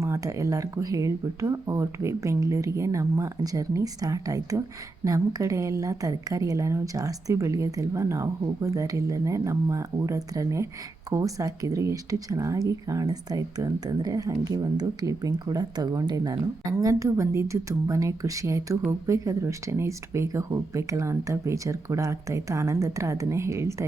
ಮಾತಾ ಎಲ್ಲರಿಗೂ ಹೇಳಿಬಿಟ್ಟು ಹೊರಟ್ವಿ ಬೆಂಗಳೂರಿಗೆ ನಮ್ಮ ಜರ್ನಿ ಸ್ಟಾರ್ಟ್ ಆಯಿತು. ನಮ್ಮ ಕಡೆ ಎಲ್ಲ ತರಕಾರಿ ಎಲ್ಲನೂ ಜಾಸ್ತಿ ಬೆಳೆಯೋದಿಲ್ವ? ನಾವು ಹೋಗೋ ದಾರಿಯಲ್ಲೇ ನಮ್ಮ ಊರ ಹತ್ರನೇ ಕೋಸ್ ಹಾಕಿದ್ರು ಎಷ್ಟು ಚೆನ್ನಾಗಿ ಕಾಣಿಸ್ತಾ ಇತ್ತು ಅಂತಂದರೆ ಹಾಗೆ ಒಂದು ಕ್ಲಿಪ್ಪಿಂಗ್ ಕೂಡ ತಗೊಂಡೆ ನಾನು. ನನಗಂತೂ ಬಂದಿದ್ದು ತುಂಬಾ ಖುಷಿ ಆಯಿತು. ಹೋಗಬೇಕಾದ್ರೂ ಅಷ್ಟೇ ಇಷ್ಟು ಬೇಗ ಹೋಗಬೇಕಲ್ಲ ಅಂತ ಬೇಜಾರು ಕೂಡ ಆಗ್ತಾಯಿತ್ತು ಆನಂದ್ ಹತ್ರ ಅದನ್ನೇ ಹೇಳ್ತಾ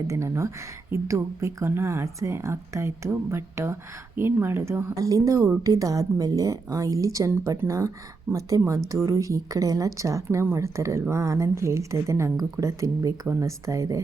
ಇದ್ದೆ ನಾನು. ಇದ್ದು ಹೋಗ್ಬೇಕು ಅನ್ನೋ ಆಸೆ ಆಗ್ತಾಯಿತ್ತು ಬಟ್ ಏನು ಮಾಡೋದು? ಅಲ್ಲಿಂದ ಹೊರಟಿದ್ದಾದಮೇಲೆ ಇಲ್ಲಿ ಚನ್ನಪಟ್ಟಣ, ಮತ್ತು ಮದ್ದೂರು ಈ ಕಡೆ ಎಲ್ಲ ಚಾಕ್ನ ಮಾಡ್ತಾರಲ್ವ? ಆನಂದ್ ಹೇಳ್ತಾ ಇದ್ದೆ ನನಗೂ ಕೂಡ ತಿನ್ನಬೇಕು ಅನ್ನಿಸ್ತಾ ಇದೆ.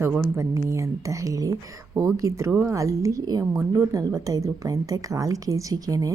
ತೊಗೊಂಡು ಬನ್ನಿ ಅಂತ ಹೇಳಿ ಹೋಗಿದ್ರು. ಅಲ್ಲಿ ಮುನ್ನೂರ ನಲ್ವತ್ತೈದು ರೂಪಾಯಿ ಅಂತೆ ಕಾಲು ಕೆ ಜಿಗೇ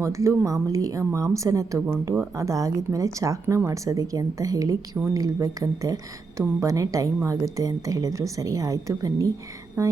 ಮೊದಲು ಮಾಮೂಲಿ ಮಾಂಸನ ತೊಗೊಂಡು ಅದಾಗಿದ್ಮೇಲೆ ಚಾಕ್ನ ಮಾಡಿಸೋದಕ್ಕೆ ಅಂತ ಹೇಳಿ ಕ್ಯೂ ನಿಲ್ಬೇಕಂತೆ. ತುಂಬಾ ಟೈಮ್ ಆಗುತ್ತೆ ಅಂತ ಹೇಳಿದರು. ಸರಿ, ಆಯಿತು ಬನ್ನಿ.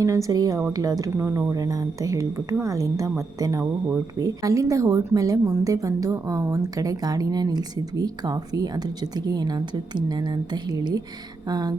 ಇನ್ನೊಂದು ಸರಿ ಯಾವಾಗಲಾದ್ರೂ ನೋಡೋಣ ಅಂತ ಹೇಳಿಬಿಟ್ಟು ಅಲ್ಲಿಂದ ಮತ್ತೆ ನಾವು ಹೊರಟ್ವಿ ಅಲ್ಲಿಂದ ಹೊರಟ್ಮೇಲೆ ಮುಂದೆ ಬಂದು ಒಂದು ಕಡೆ ಗಾಡಿನ ನಿಲ್ಲಿಸಿದ್ವಿ ಕಾಫಿ, ಅದ್ರ ಜೊತೆಗೆ ಏನಾದರೂ ತಿನ್ನೋಣ ಅಂತ ಹೇಳಿ.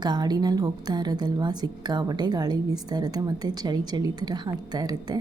ಗಾಡಿನಲ್ಲಿ ಹೋಗ್ತಾ ಇರೋದಲ್ವಾ? ಸಿಕ್ಕಾಪಟ್ಟೆ ಗಾಳಿ ಬೀಸ್ತಾ ಇರುತ್ತೆ, ಮತ್ತು ಚಳಿ ಚಳಿ ಥರ ಆಗ್ತಾ ಇರುತ್ತೆ.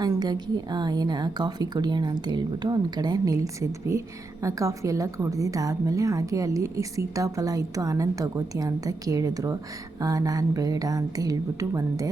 ಹಂಗಾಗಿ ಏನು, ಕಾಫಿ ಕುಡಿಯೋಣ ಅಂತ ಹೇಳ್ಬಿಟ್ಟು ಒಂದು ಕಡೆ ನಿಲ್ಲಿಸಿದ್ವಿ ಕಾಫಿ ಎಲ್ಲ ಕುಡ್ದಿದ್ದಾದಮೇಲೆ ಹಾಗೆ ಅಲ್ಲಿ ಈ ಸೀತಾಫಲ ಇತ್ತು, ಆನಂದ್ ತಗೋತೀಯ ಅಂತ ಕೇಳಿದ್ರು. ನಾನು ಬೇಡ ಅಂತ ಹೇಳ್ಬಿಟ್ಟು ಬಂದೆ.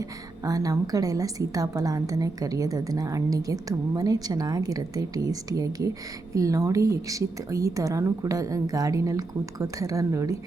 ನಮ್ಮ ಕಡೆ ಎಲ್ಲ ಸೀತಾಫಲ ಅಂತಲೇ ಕರೆಯೋದು ಅದನ್ನು. ಹಣ್ಣಿಗೆ ತುಂಬಾ ಚೆನ್ನಾಗಿರುತ್ತೆ, ಟೇಸ್ಟಿಯಾಗಿ. ಇಲ್ಲಿ ನೋಡಿ ಯಕ್ಷಿತ್ ಈ ಥರನೂ ಕೂಡ ಗಾಡಿನಲ್ಲಿ ಕೂತ್ಕೋತಾರ ನೋಡಿ.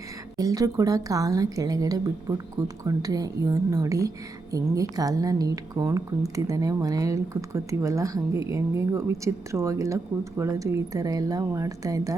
ಎಲ್ಲರೂ ಕೂಡ ಕಾಲನ್ನ ಕೆಳಗಡೆ ಬಿಟ್ಬಿಟ್ಟು ಕೂತ್ಕೊಂಡ್ರೆ, ಇವನು ನೋಡಿ ಹೆಂಗೆ ಕಾಲನ್ನ ನೀಡ್ಕೊಂಡು ಕುಂತಿದ್ದಾನೆ ಮನೆಯಲ್ಲಿ ಕೂತ್ಕೋತೀವಲ್ಲ, ಹಾಗೆ ಹೆಂಗೆಂಗೋ ವಿಚಿತ್ರವಾಗೆಲ್ಲ ಕೂತ್ಕೊಳ್ಳೋದು ಈ ಥರ ಎಲ್ಲ ಮಾಡ್ತಾಯಿದ್ದ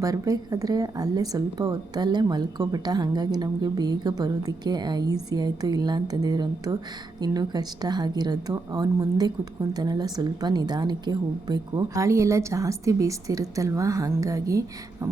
ಬರಬೇಕಾದ್ರೆ ಅಲ್ಲೇ ಸ್ವಲ್ಪ ಹೊತ್ತಲ್ಲೇ ಮಲ್ಕೋಬಿಟ್ಟ. ಹಾಗಾಗಿ ನಮಗೆ ಬೇಗ ಬರೋದಕ್ಕೆ ಈಸಿ ಆಯಿತು. ಇಲ್ಲ ಅಂತಂದಿರಂತೂ ಇನ್ನೂ ಕಷ್ಟ ಆಗಿರೋದು. ಅವ್ನು ಮುಂದೆ ಕೂತ್ಕೊತಾನಲ್ಲ, ಸ್ವಲ್ಪ ನಿಧಾನಕ್ಕೆ ಹೋಗಬೇಕು. ಗಾಳಿ ಎಲ್ಲ ಜಾಸ್ತಿ ಬೀಸ್ತಿರುತ್ತಲ್ವ? ಹಾಗಾಗಿ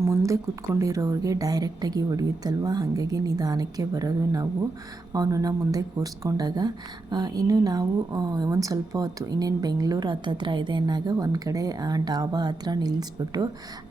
ಮುಂದೆ ಕುತ್ಕೊಂಡಿರೋರಿಗೆ ಡೈರೆಕ್ಟಾಗಿ ಹೊಡೆಯುತ್ತಲ್ವ? ಹಾಗಾಗಿ ನಿಧಾನಕ್ಕೆ ಬರೋದು ನಾವು. ಅವನನ್ನು ಮುಂದೆ ಕೂರಿಸ್ಕೊಂಡಾಗ ಇನ್ನು ನಾವು ಒಂದು ಸ್ವಲ್ಪ ಹೊತ್ತು ಇನ್ನೇನು ಬೆಂಗಳೂರು ಹತ್ರ ಇದೆ ಅನ್ನಾಗ ಒಂದು ಕಡೆ ಡಾಬಾ ಹತ್ರ ನಿಲ್ಲಿಸ್ಬಿಟ್ಟು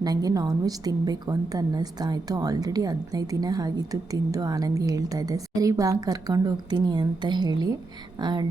ನನಗೆ ನಾನ್ ವೆಜ್ ತಿನ್ನಬೇಕು ಅಂತ ಅನ್ನಿಸ್ತಾ ಇತ್ತು. ಆಲ್ರೆಡಿ ಹದಿನೈದು ದಿನ ಆಗಿತ್ತು ತಿಂದು ಆನಂದ್ಗೆ ಹೇಳ್ತಾ ಇದ್ದೆ. ಸರಿ ಬಾ, ಕರ್ಕೊಂಡು ಹೋಗ್ತೀನಿ ಅಂತ ಹೇಳಿ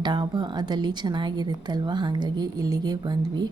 ಡಾಬಾ ಅದಲ್ಲಿ ಚೆನ್ನಾಗಿರುತ್ತಲ್ವ, ಹಾಗಾಗಿ ಇಲ್ಲಿಗೆ ಬಂದ್ವಿ.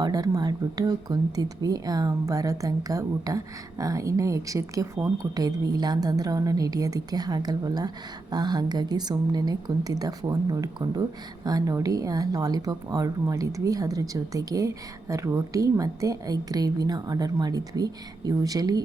ಆರ್ಡರ್ ಮಾಡಿಬಿಟ್ಟು ಕುಂತಿದ್ವಿ ಬರೋ ತನಕ ಊಟ. ಇನ್ನು ಯಕ್ಷಿತ್ಗೆ ಫೋನ್ ಕೊಟ್ಟಿದ್ವಿ. ಇಲ್ಲಾಂತಂದ್ರೆ ಅವನು ಹಿಡಿಯೋದಕ್ಕೆ ಆಗಲ್ವಲ್ಲ. ಹಾಗಾಗಿ ಸುಮ್ಮನೆ ಕುಂತಿದ್ದ ಫೋನ್ ನೋಡಿಕೊಂಡು ನೋಡಿ ಲಾಲಿಪಾಪ್ ಆರ್ಡ್ರ್ ಮಾಡಿದ್ವಿ. ಅದ್ರ ಜೊತೆಗೆ ರೋಟಿ ಮತ್ತು ಗ್ರೇವಿನ ಆರ್ಡರ್ ಮಾಡಿದ್ವಿ. ಯೂಶಲಿ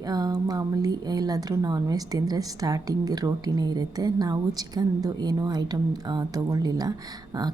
ಮಾಮೂಲಿ ಎಲ್ಲಾದರೂ ನಾನ್ ವೆಜ್ ತಿಂದರೆ ಸ್ಟಾರ್ಟಿಂಗ್ ರೋಟಿನೇ ಇರುತ್ತೆ. ನಾವು ಚಿಕನ್ದು ಏನೋ ಐಟಮ್ ತೊಗೊಳ್ಳಿಲ್ಲ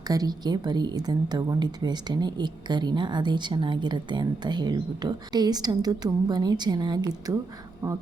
ಕರಿಗೆ ಬರೀ ಇದನ್ನು ತೊಗೊಂಡಿದ್ವಿ ಅಷ್ಟೇ ಎಗ್ ಕರಿನ, ಅದೇ ಚೆನ್ನಾಗಿರುತ್ತೆ ಅಂತ ಹೇಳಿಬಿಟ್ಟು. ಟೇಸ್ಟ್ ಅಂತೂ ತುಂಬಾ ಚೆನ್ನಾಗಿತ್ತು.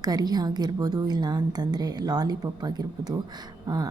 ಕರಿ ಆಗಿರ್ಬೋದು ಇಲ್ಲ ಅಂತಂದರೆ ಲಾಲಿಪಾಪ್ ಆಗಿರ್ಬೋದು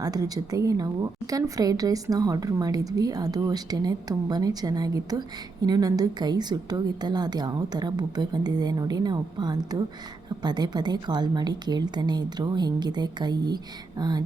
ಅದ್ರ ಜೊತೆಗೆ ನಾವು ಚಿಕನ್ ಫ್ರೈಡ್ ರೈಸ್ನ ಆರ್ಡ್ರ್ ಮಾಡಿದ್ವಿ. ಅದು ಅಷ್ಟೇ ತುಂಬಾ ಚೆನ್ನಾಗಿತ್ತು. ಇನ್ನು ನಂದು ಕೈ ಸುಟ್ಟೋಗಿತ್ತಲ್ಲ ಅದು ಯಾವ ಥರ ಬೊಬ್ಬೆ ಬಂದಿದೆ ನೋಡಿ ನಮ್ಮಪ್ಪ ಅಂತೂ ಪದೇ ಪದೇ ಕಾಲ್ ಮಾಡಿ ಕೇಳ್ತಾನೆ ಇದ್ದರು ಹೆಂಗಿದೆ ಕೈ?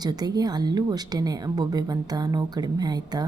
ಜೊತೆಗೆ ಅಲ್ಲೂ ಅಷ್ಟೇ ಬೊಬ್ಬೆ ಬಂತ? ನೋವು ಕಡಿಮೆ ಆಯಿತಾ?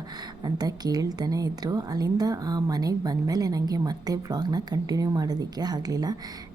ಅಂತ ಕೇಳ್ತಾನೆ ಇದ್ದರು ಅಲ್ಲಿಂದ ಮನೆಗೆ ಬಂದಮೇಲೆ ನನಗೆ ಮತ್ತೆ ವ್ಲಾಗ್ನ ಕಂಟಿನ್ಯೂ ಮಾಡೋದಕ್ಕೆ ಆಗಲಿಲ್ಲ.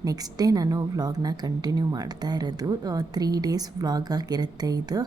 ನೆಕ್ಸ್ಟ್ ಡೇ ನಾನು ವ್ಲಾಗ್ನ ಕಂಟಿನ್ಯೂ ಮಾಡ್ತಾ ಇರೋದು. ತ್ರೀ ಡೇಸ್ ವ್ಲಾಗ್ ಆಗಿರುತ್ತೆ ಇದು.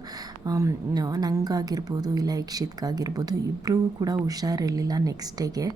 ನನಗಾಗಿರ್ಬೋದು ನಂಗಾಗಿರ್ಬೋದು, ಇಲ್ಲ ಯಕ್ಷಿತ್ಗಾಗಿರ್ಬೋದು ಇಬ್ಬರಿಗೂ ಕೂಡ ಹುಷಾರಿರಲಿಲ್ಲ ನೆಕ್ಸ್ಟ್ ಡೇಗೆ.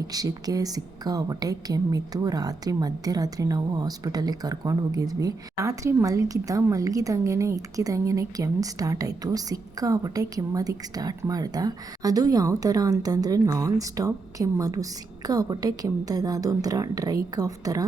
ಯಕ್ಷಿತ್ಗೆ ಸಿಕ್ಕಾಪಟ್ಟೆ ಕೆಮ್ಮಿತ್ತು. ರಾತ್ರಿ ಮಧ್ಯರಾತ್ರಿ ನಾವು ಹಾಸ್ಪಿಟಲಿಗೆ ಕರ್ಕೊಂಡು ಹೋಗಿದ್ವಿ ರಾತ್ರಿ ಮಲಗಿದ್ದ, ಮಲಗಿದಂಗೆನೆ, ಇದ್ಕಿದಂಗೆನೆ ಕೆಮ್ಮು ಸ್ಟಾರ್ಟ್ ಆಯಿತು. ಸಿಕ್ಕಾಪಟ್ಟೆ ಕೆಮ್ಮದಿಕ್ಕೆ ಸ್ಟಾರ್ಟ್ ಮಾಡ್ದ. ಅದು ಯಾವ ಥರ ಅಂತಂದರೆ ನಾನ್ ಸ್ಟಾಪ್ ಕೆಮ್ಮೋದು. ಸಿಕ್ಕಾಪಟ್ಟೆ ಕೆಮ್ತಾ ಅದೊಂಥರ ಡ್ರೈ ಕಾಫ್ ಥರ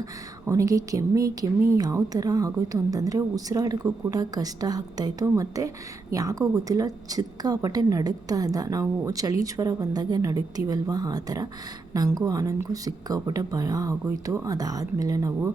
ಅವನಿಗೆ ಕೆಮ್ಮಿ ಕೆಮ್ಮಿ ಯಾವ ಥರ ಆಗೋಯ್ತು ಅಂತಂದರೆ ಉಸಿರಾಡೋಕ್ಕೂ ಕೂಡ ಕಷ್ಟ ಆಗ್ತಾಯಿತ್ತು ಮತ್ತು ಯಾಕೋ ಗೊತ್ತಿಲ್ಲ, ಸಿಕ್ಕಾಪಟ್ಟೆ ನಡುಗ್ತಾ ಇದ್ದ ನಾವು ಚಳಿ ಜ್ವರ ಬಂದಾಗ ನಡುಗ್ತೀವಲ್ವ ಆ ಥರ ನನಗೂ ಆನಂದ್ಗೂ ಸಿಕ್ಕಾಪಟ್ಟೆ ಭಯ ಆಗೋಯ್ತು. ಅದಾದಮೇಲೆ ನಾವು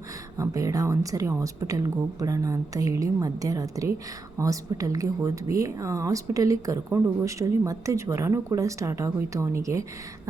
ಬೇಡ ಒಂದು ಸರಿ ಹಾಸ್ಪಿಟಲ್ಗೆ ಹೋಗ್ಬಿಡೋಣ ಅಂತ ಹೇಳಿ ಮಧ್ಯರಾತ್ರಿ ಹಾಸ್ಪಿಟಲ್ಗೆ ಹೋದ್ವಿ. ಹಾಸ್ಪಿಟಲಿಗೆ ಕರ್ಕೊಂಡು ಹೋಗೋಷ್ಟರಲ್ಲಿ ಮತ್ತೆ ಜ್ವರನೂ ಕೂಡ ಸ್ಟಾರ್ಟ್ ಆಗೋಯ್ತು ಅವನಿಗೆ.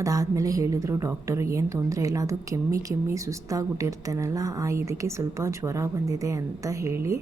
ಅದಾದಮೇಲೆ ಹೇಳಿದರು ಡಾಕ್ಟರು ಏನು ತೊಂದರೆ ಇಲ್ಲ, ಅದು ಕೆಮ್ಮಿ ಕೆಮ್ಮಿ ಸುಸ್ತಾಗ್ಬಿಟ್ಟಿರ್ತಾನಲ್ಲ, ಆ ಇದಕ್ಕೆ ಸ್ವಲ್ಪ ಜ್ವರ ಬಂದಿದೆ ಅಂತ ಹೇಳಿ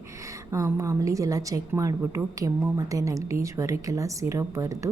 ಮಾಮೂಲಿ ಎಲ್ಲ ಚೆಕ್ ಮಾಡಿಬಿಟ್ಟು ಕೆಮ್ಮು ಮತ್ತು ನೆಗಡಿ, ಜ್ವರಕ್ಕೆಲ್ಲ ಸಿರಪ್ ಬರೆದು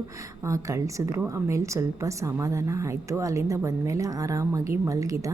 ಕಳಿಸಿದ್ರು. ಆಮೇಲೆ ಸ್ವಲ್ಪ ಸಮಾಧಾನ ಆಯಿತು. ಅಲ್ಲಿಂದ ಬಂದಮೇಲೆ ಆರಾಮಾಗಿ ಮಲಗಿದ.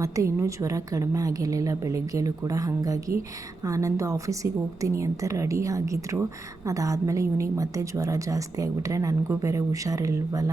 ಮತ್ತು ಇನ್ನೂ ಜ್ವರ ಕಡಿಮೆ ಆಗಿರಲಿಲ್ಲ ಬೆಳಗ್ಗೆಲೂ ಕೂಡ ಹಾಗಾಗಿ ನಂದು ಆಫೀಸಿಗೆ ಹೋಗ್ತೀನಿ ಅಂತ ರೆಡಿ ಆಗಿದ್ರು. ಅದಾದಮೇಲೆ ಇವನಿಗೆ ಮತ್ತೆ ಜ್ವರ ಜಾಸ್ತಿ ಆಗಿಬಿಟ್ರೆ, ನನಗೂ ಬೇರೆ ಹುಷಾರಿಲ್ವಲ್ಲ,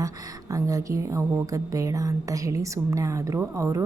ಹಾಗಾಗಿ ಹೋಗೋದು ಬೇಡ ಅಂತ ಹೇಳಿ ಸುಮ್ಮನೆ ಆದರು, ಅವರು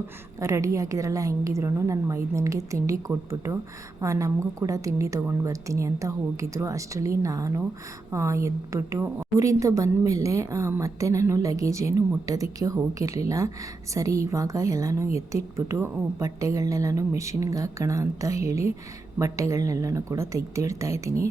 ರೆಡಿ ಆಗಿದ್ರಲ್ಲ ಹೆಂಗಿದ್ರು ನನ್ನ ಮೈದನಿಗೆ ತಿಂಡಿ ಕೊಟ್ಬಿಟ್ಟು ನಮಗೂ ಕೂಡ ತಿಂಡಿ ತೊಗೊಂಡು ಬರ್ತೀನಿ ಅಂತ ಹೋಗಿದ್ರು. ಅಷ್ಟರಲ್ಲಿ ನಾನು ಎದ್ಬಿಟ್ಟು ಊರಿಂದ ಬಂದಮೇಲೆ ಮತ್ತೆ ನಾನು ಲಗೇಜ್ ಏನು ಮುಟ್ಟೋದಕ್ಕೆ ಹೋಗಿರಲಿಲ್ಲ. ಸರಿ, ಇವಾಗ ಎಲ್ಲನೂ ಎತ್ತಿಟ್ಬಿಟ್ಟು ಬಟ್ಟೆಗಳನ್ನೆಲ್ಲನೂ ಮಿಷಿನ್ಗೆ ಹಾಕೋಣ ಅಂತ ಹೇಳಿ ಬಟ್ಟೆಗಳನ್ನೆಲ್ಲನೂ ಕೂಡ ತೆಗೆದಿಡ್ತಾ ಇದ್ದೀನಿ.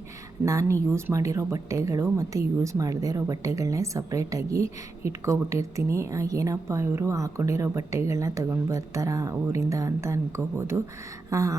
ನಾನು ಯೂಸ್ ಮಾಡಿರೋ ಬಟ್ಟೆಗಳು ಮತ್ತು ಯೂಸ್ ಮಾಡದೇ ಇರೋ ಬಟ್ಟೆಗಳನ್ನೇ ಸಪ್ರೇಟಾಗಿ ಇಟ್ಕೊಬಿಟ್ಟಿರ್ತೀನಿ. ಏನಪ್ಪ ಇವರು ಹಾಕೊಂಡಿರೋ ಬಟ್ಟೆಗಳನ್ನ ತಗೊಂಡು ಬರ್ತಾರಾ ಊರಿಂದ ಅಂತ ಅಂದ್ಕೋಬೋದು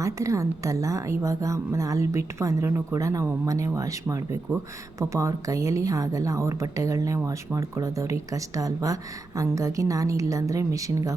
ಆ ಥರ ಅಂತಲ್ಲ. ಇವಾಗ ಅಲ್ಲಿ ಬಿಟ್ಟು ಬಂದ್ರೂ ಕೂಡ ನಾವು ಅಮ್ಮನೇ ವಾಶ್ ಮಾಡಬೇಕು. ಪಾಪ ಅವ್ರ ಕೈಯಲ್ಲಿ ಆಗಲ್ಲ ಅವ್ರ ಬಟ್ಟೆಗಳನ್ನೇ ವಾಶ್ ಮಾಡ್ಕೊಳ್ಳೋದು ಅವ್ರಿಗೆ ಕಷ್ಟ ಅಲ್ವಾ? ಹಂಗಾಗಿ ನಾನು ಇಲ್ಲಾಂದರೆ ಮಿಷಿನ್ಗೆ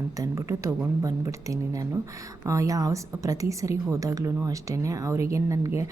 ಅಂತ ಅಂದ್ಬಿಟ್ಟು ತೊಗೊಂಡು ಬಂದ್ಬಿಡ್ತೀನಿ ನಾನು. ಯಾವ ಪ್ರತಿ ಸರಿ ಹೋದಾಗ್ಲೂ ಅಷ್ಟೇ ಅವರಿಗೆ ನನಗೆ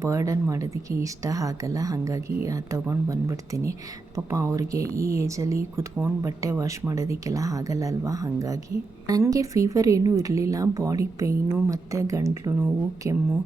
ಬರ್ಡನ್ ಮಾಡೋದಕ್ಕೆ ಇಷ್ಟ ಆಗಲ್ಲ. ಹಾಗಾಗಿ ತೊಗೊಂಡು ಬಂದ್ಬಿಡ್ತೀನಿ. ಪಾಪ ಅವ್ರಿಗೆ ಈ ಏಜಲ್ಲಿ ಕುತ್ಕೊಂಡು ಬಟ್ಟೆ ವಾಶ್ ಮಾಡೋದಕ್ಕೆಲ್ಲ ಆಗಲ್ಲ ಅಲ್ವಾ? ಹಾಗಾಗಿ. ನನಗೆ ಫೀವರ್ ಏನೂ ಇರಲಿಲ್ಲ. ಬಾಡಿ ಪೇಯ್ನು ಮತ್ತು ಗಂಟ್ಲು ನೋವು, ಕೆಮ್ಮು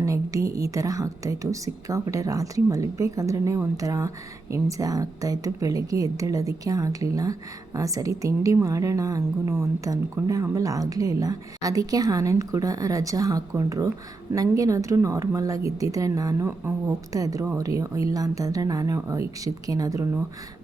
ನೆಗಡಿ ಈ ಥರ ಆಗ್ತಾಯಿತ್ತು ಸಿಕ್ಕಾಪಟ್ಟೆ ರಾತ್ರಿ ಮಲಗಬೇಕಂದ್ರೇ ಒಂಥರ ಹಿಂಸೆ ಆಗ್ತಾಯಿತ್ತು ಬೆಳಗ್ಗೆ ಎದ್ದೇಳೋದಕ್ಕೆ ಆಗಲಿಲ್ಲ. ಸರಿ, ತಿಂಡಿ ಮಾಡೋಣ ಹಂಗೂ ಅಂತ ಅಂದ್ಕೊಂಡೆ ಆಮೇಲೆ ಆಗಲೇ ಇಲ್ಲ. ಅದಕ್ಕೆ ಆನಂದ್ ಕೂಡ ರಜಾ ಹಾಕ್ಕೊಂಡ್ರು. ನನಗೇನಾದರೂ ನಾರ್ಮಲಾಗಿ ಇದ್ದಿದ್ರೆ ನಾನು ಹೋಗ್ತಾಯಿದ್ರು ಅವ್ರು ಇಲ್ಲ ಅಂತಂದರೆ ನಾನು ಏನಾದ್ರೂ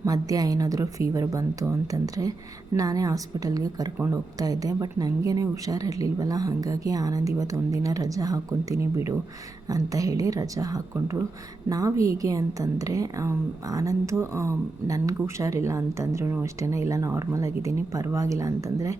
ಮಧ್ಯ ಏನಾದರೂ ಫೀವರ್ ಬಂತು ಅಂತಂದರೆ ನಾನೇ ಹಾಸ್ಪಿಟಲ್ಗೆ ಕರ್ಕೊಂಡು ಹೋಗ್ತಾ ಇದ್ದೆ ಬಟ್ ನನಗೇನೆ ಹುಷಾರಿರ್ಲಿಲ್ವಲ್ಲ ಹಾಗಾಗಿ ಆನಂದ್ ಇವತ್ತು ಒಂದಿನ ರಜಾ ಹಾಕ್ಕೊತೀನಿ ಬಿಡು. ಅಂತ ಹೇಳಿ ರಜಾ ಹಾಕ್ಕೊಂಡ್ರು ನಾವು ಹೇಗೆ ಅಂತಂದರೆ ಆನಂದು ನನಗೂ ಹುಷಾರಿಲ್ಲ ಅಂತಂದ್ರೂ ಅಷ್ಟೇ ಇಲ್ಲ, ನಾರ್ಮಲ್ ಆಗಿದ್ದೀನಿ, ಪರವಾಗಿಲ್ಲ ಅಂತಂದರೆ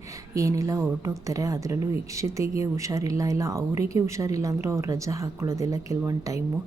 ಏನಿಲ್ಲ, ಹೊರಟೋಗ್ತಾರೆ. ಅದರಲ್ಲೂ ಯಕ್ಷತೆಗೆ ಹುಷಾರಿಲ್ಲ, ಇಲ್ಲ ಅವರಿಗೆ ಹುಷಾರಿಲ್ಲ ಅಂದರೂ ಅವ್ರು ರಜಾ ಹಾಕ್ಕೊಳ್ಳೋದಿಲ್ಲ ಕೆಲವೊಂದು ಟೈಮು.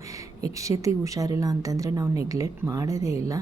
ಯಕ್ಷತೆಗೆ ಹುಷಾರಿಲ್ಲ ಅಂತಂದರೆ ನಾವು ನೆಗ್ಲೆಕ್ಟ್ ಮಾಡೋದೇ ಇಲ್ಲ.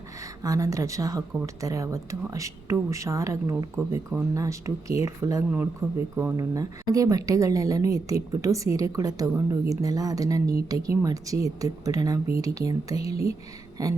ಆನಂದ್ ರಜಾ ಹಾಕ್ಕೊಬಿಡ್ತಾರೆ ಅವತ್ತು. ಅಷ್ಟು ಹುಷಾರಾಗಿ ನೋಡ್ಕೋಬೇಕು ಅವನ್ನ ಅಷ್ಟು ಕೇರ್ಫುಲ್ಲಾಗಿ ನೋಡ್ಕೋಬೇಕು ಅವನನ್ನು. ಹಾಗೆ ಬಟ್ಟೆಗಳನ್ನೆಲ್ಲನೂ ಎತ್ತಿಟ್ಬಿಟ್ಟು ಸೀರೆ ಕೂಡ ತೊಗೊಂಡು ಹೋಗಿದ್ನಲ್ಲ, ಅದನ್ನು ನೀಟಾಗಿ ಮಡಚಿ ಎತ್ತಿಟ್ಬಿಡೋಣ ಬೀರಿಗೆ ಅಂತ ಹೇಳಿ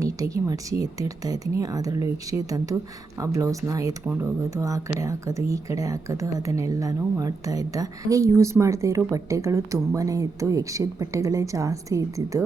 ನೀಟಾಗಿ ಮಡಚಿ ಎತ್ತಿಡ್ತಾ ಇದ್ದೀನಿ. ಅದರಲ್ಲೂ ಯಕ್ಷಿತಂತೂ ಆ ಬ್ಲೌಸ್ನ ಎತ್ಕೊಂಡು ಹೋಗೋದು, ಆ ಕಡೆ ಹಾಕೋದು, ಈ ಕಡೆ ಹಾಕೋದು, ಅದನ್ನೆಲ್ಲನೂ ಮಾಡ್ತಾ ಇದ್ದ. ಹಾಗೆ ಯೂಸ್ ಮಾಡದೇ ಇರೋ ಬಟ್ಟೆಗಳು ತುಂಬಾ ಇತ್ತು. ಯಕ್ಷಿತ್ ಬಟ್ಟೆಗಳೇ ಜಾಸ್ತಿ ಇದ್ದಿದ್ದು.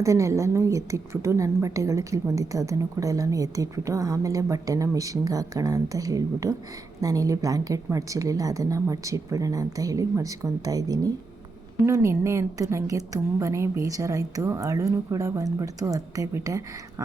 ಅದನ್ನೆಲ್ಲನೂ ಎತ್ತಿಟ್ಬಿಟ್ಟು ನನ್ನ ಬಟ್ಟೆಗಳು ಬಂದಿತ್ತು ಅದನ್ನು ಕೂಡ ಎಲ್ಲನೂ ಎತ್ತಿಟ್ಬಿಟ್ಟು ಆಮೇಲೆ ಬಟ್ಟೆನ ಮಿಷಿನ್ಗೆ ಹಾಕೋಣ ಅಂತ ಹೇಳಿಬಿಟ್ಟು ನಾನಿಲ್ಲಿ ಬ್ಲ್ಯಾಂಕೆಟ್ ಮಡಚಿರಲಿಲ್ಲ, ಅದನ್ನು ಮಡ್ಚಿಟ್ಬಿಡೋಣ ಅಂತ ಹೇಳಿ ಮಡ್ಚ್ಕೊತಾ ಇದ್ದೀನಿ. ಇನ್ನು ನಿನ್ನೆ ಅಂತೂ ನನಗೆ ತುಂಬಾ ಬೇಜಾರಾಯಿತು. ಅಳುನು ಕೂಡ ಬಂದ್ಬಿಡ್ತು, ಅತ್ತೆ ಬಿಟ್ಟೆ.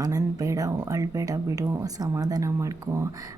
ಆನಂದ್ ಬೇಡ ಅಳ್ಬೇಡ ಬಿಡು ಸಮಾಧಾನ ಮಾಡ್ಕೋ.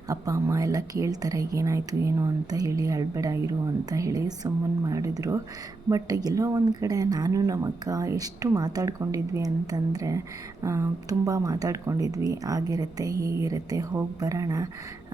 ಅಪ್ಪ, ಅಮ್ಮ ಎಲ್ಲ ಕೇಳ್ತಾರೆ, ಏನಾಯಿತು, ಏನು ಅಂತ ಹೇಳಿ ಅಳ್ಬೇಡ ಇರು ಅಂತ ಹೇಳಿ ಸುಮ್ಮನೆ ಮಾಡಿದ್ರು. ಬಟ್ ಎಲ್ಲೋ ಒಂದು ಕಡೆ ನಾನು ನಮ್ಮ ಅಕ್ಕ ಎಷ್ಟು ಮಾತಾಡ್ಕೊಂಡಿದ್ವಿ ಅಂತಂದರೆ ತುಂಬ ಮಾತಾಡ್ಕೊಂಡಿದ್ವಿ. ಆಗಿರುತ್ತೆ, ಹೀಗಿರುತ್ತೆ, ಹೋಗಿ ಬರೋಣ.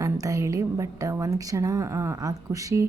ಅಂತ ಹೇಳಿ ಬಟ್ ಒಂದು ಕ್ಷಣ ಆ, ಖುಷಿ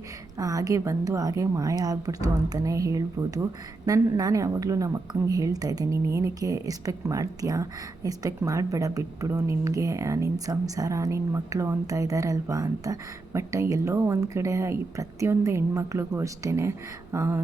ಹಾಗೆ ಬಂದು ಹಾಗೆ ಮಾಯ ಆಗ್ಬಿಡ್ತು ಅಂತಲೇ ಹೇಳ್ಬೋದು. ನನ್ನ ನಾನು ಯಾವಾಗಲೂ ನಮ್ಮ ಅಕ್ಕಂಗೆ ಹೇಳ್ತಾ ಇದ್ದೆ ನೀನು ಏನಕ್ಕೆ ಎಕ್ಸ್ಪೆಕ್ಟ್ ಮಾಡ್ತೀಯಾ? ಎಕ್ಸ್ಪೆಕ್ಟ್ ಮಾಡಬೇಡ ಬಿಟ್ಬಿಡು ನಿನಗೆ ನಿನ್ನ ಸಂಸಾರ ನಿನ್ನ ಮಕ್ಕಳು ಅಂತ ಇದ್ದಾರಲ್ವಾ ಅಂತ. ಬಟ್ ಎಲ್ಲೋ ಒಂದು ಕಡೆ ಈ ಪ್ರತಿಯೊಂದು ಹೆಣ್ಮಕ್ಳಿಗೂ ಅಷ್ಟೇ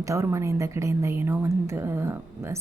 ತವ್ರ ಮನೆಯಿಂದ ಕಡೆಯಿಂದ ಏನೋ ಒಂದು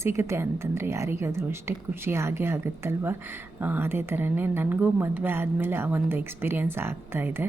ಸಿಗುತ್ತೆ ಅಂತಂದರೆ ಯಾರಿಗಾದರೂ ಅಷ್ಟೇ ಖುಷಿ ಆಗೇ ಆಗುತ್ತಲ್ವ? ಅದೇ ಥರನೇ ನನಗೂ ಮದುವೆ ಆದಮೇಲೆ ಆ ಒಂದು ಎಕ್ಸ್ಪೀರಿಯೆನ್ಸ್ ಆಗ್ತಾ ಇದೆ.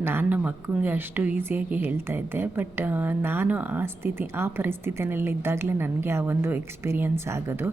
ನಾನು ನಮ್ಮ ಅಕ್ಕಂಗೆ ಅಷ್ಟು ಈಸಿಯಾಗಿ ಹೇಳ್ತಾ ಇದ್ದೆ ಬಟ್ ನಾನು ಆ ಸ್ಥಿತಿ, ಆ ಪರಿಸ್ಥಿತಿನಲ್ಲಿದ್ದಾಗಲೇ ನನಗೆ ಆ ಒಂದು ಎಕ್ಸ್ಪೀರಿಯೆನ್ಸ್ ಆಗೋದು.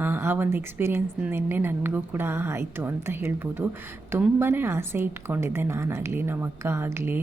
ಆ ಒಂದು ಎಕ್ಸ್ಪೀರಿಯೆನ್ಸ್ ನಿನ್ನೆ ನನಗೂ ಕೂಡ ಆಯಿತು ಅಂತ ಹೇಳ್ಬೋದು. ತುಂಬಾ ಆಸೆ ಇಟ್ಕೊಂಡಿದ್ದೆ ನಾನಾಗಲಿ, ನಮ್ಮ ಅಕ್ಕ ಆಗಲಿ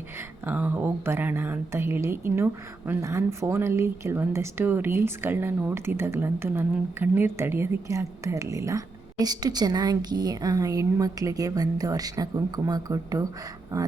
ಹೋಗಿ ಬರೋಣ ಅಂತ ಹೇಳಿ. ಇನ್ನು ನಾನು ಫೋನಲ್ಲಿ ಕೆಲವೊಂದಷ್ಟು ರೀಲ್ಸ್ಗಳನ್ನ ನೋಡ್ತಿದ್ದಾಗಲಂತೂ ನನ್ನ ಕಣ್ಣೀರು ತಡೆಯೋದಕ್ಕೆ ಆಗ್ತಾ ಇರಲಿಲ್ಲ. ಎಷ್ಟು ಚೆನ್ನಾಗಿ ಹೆಣ್ಮಕ್ಳಿಗೆ ಬಂದು ಅರ್ಶಿನ ಕುಂಕುಮ ಕೊಟ್ಟು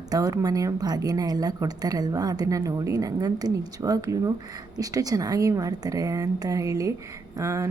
ತವ್ರ ಮನೆ ಭಾಗ್ಯನ ಎಲ್ಲ ಕೊಡ್ತಾರಲ್ವ? ಅದನ್ನು ನೋಡಿ ನನಗಂತೂ ನಿಜವಾಗ್ಲೂ ಇಷ್ಟು ಚೆನ್ನಾಗಿ ಮಾಡ್ತಾರೆ ಅಂತ ಹೇಳಿ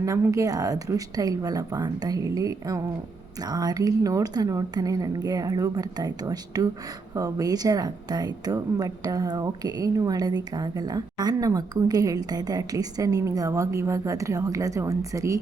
ನಮಗೆ ಅದೃಷ್ಟ ಇಲ್ವಲ್ಲಪ್ಪ ಅಂತ ಹೇಳಿ ಆ, ರೀಲ್ ನೋಡ್ತಾ ನೋಡ್ತಾನೆ ನನಗೆ ಅಳು ಬರ್ತಾಯಿತ್ತು ಅಷ್ಟು ಬೇಜಾರಾಗ್ತಾ ಇತ್ತು. ಬಟ್ ಓಕೆ ಏನು ಮಾಡೋದಕ್ಕಾಗಲ್ಲ. ನಾನು ನಮ್ಮ ಅಕ್ಕಂಗೆ ಹೇಳ್ತಾ ಇದ್ದೆ ಅಟ್ಲೀಸ್ಟ್ ನಿನಗೆ ಅವಾಗ ಇವಾಗಾದರೂ ಯಾವಾಗಲಾದರೂ ಒಂದು ಸರಿ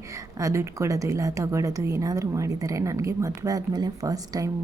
ದುಡ್ಡು ಕೊಡೋದು ಇಲ್ಲ ತಗೊಳ್ಳೋದು ಏನಾದರೂ ಮಾಡಿದರೆ ನನಗೆ ಮದುವೆ ಆದಮೇಲೆ ಫಸ್ಟ್ ಟೈಮ್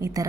ಈ ಥರ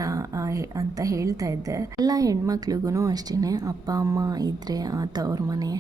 ಅಂತ ಹೇಳ್ತಾ ಇದ್ದೆ. ಎಲ್ಲ ಹೆಣ್ಮಕ್ಳಿಗೂ ಅಷ್ಟೇ ಅಪ್ಪ ಅಮ್ಮ ಇದ್ದರೆ ತವ್ರ ಮನೆ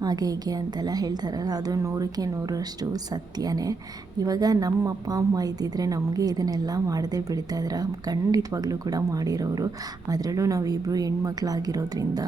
ಹಾಗೆ ಹೀಗೆ ಅಂತೆಲ್ಲ ಹೇಳ್ತಾರಲ್ಲ, ಅದು ನೂರಕ್ಕೆ ನೂರರಷ್ಟು ಸತ್ಯನೇ. ಇವಾಗ ನಮ್ಮ ಅಪ್ಪ, ಅಮ್ಮ ಇದ್ದಿದ್ರೆ ನಮಗೆ ಇದನ್ನೆಲ್ಲ ಮಾಡದೆ ಇದ್ರೆ. ಖಂಡಿತವಾಗ್ಲೂ ಕೂಡ ಮಾಡಿರೋರು. ಅದರಲ್ಲೂ ನಾವಿಬ್ಬರು ಹೆಣ್ಮಕ್ಳಾಗಿರೋದ್ರಿಂದ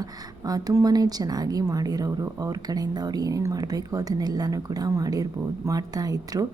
ತುಂಬಾ ಚೆನ್ನಾಗಿ ಮಾಡಿರೋರು. ಅವ್ರ ಕಡೆಯಿಂದ ಅವ್ರು ಏನೇನು ಮಾಡಬೇಕು ಅದನ್ನೆಲ್ಲನೂ ಕೂಡ ಮಾಡಿರ್ಬೋದು, ಮಾಡ್ತಾ ಇದ್ರು.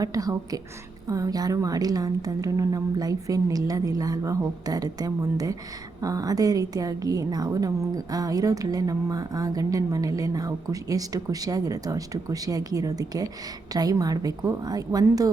ಬಟ್ ಓಕೆ ಯಾರೂ ಮಾಡಿಲ್ಲ ಅಂತಂದ್ರೂ ನಮ್ಮ ಲೈಫ್ ಏನು ನಿಲ್ಲೋದಿಲ್ಲ ಅಲ್ವಾ? ಹೋಗ್ತಾ ಇರುತ್ತೆ ಮುಂದೆ. ಅದೇ ರೀತಿಯಾಗಿ ನಾವು ನಮ್ಮ ಇರೋದ್ರಲ್ಲೇ ನಮ್ಮ ಗಂಡನ ಮನೆಯಲ್ಲೇ ನಾವು ಖುಷಿ, ಎಷ್ಟು ಖುಷಿಯಾಗಿರುತ್ತೋ ಅಷ್ಟು ಖುಷಿಯಾಗಿ ಇರೋದಕ್ಕೆ ಟ್ರೈ ಮಾಡಬೇಕು. ಒಂದು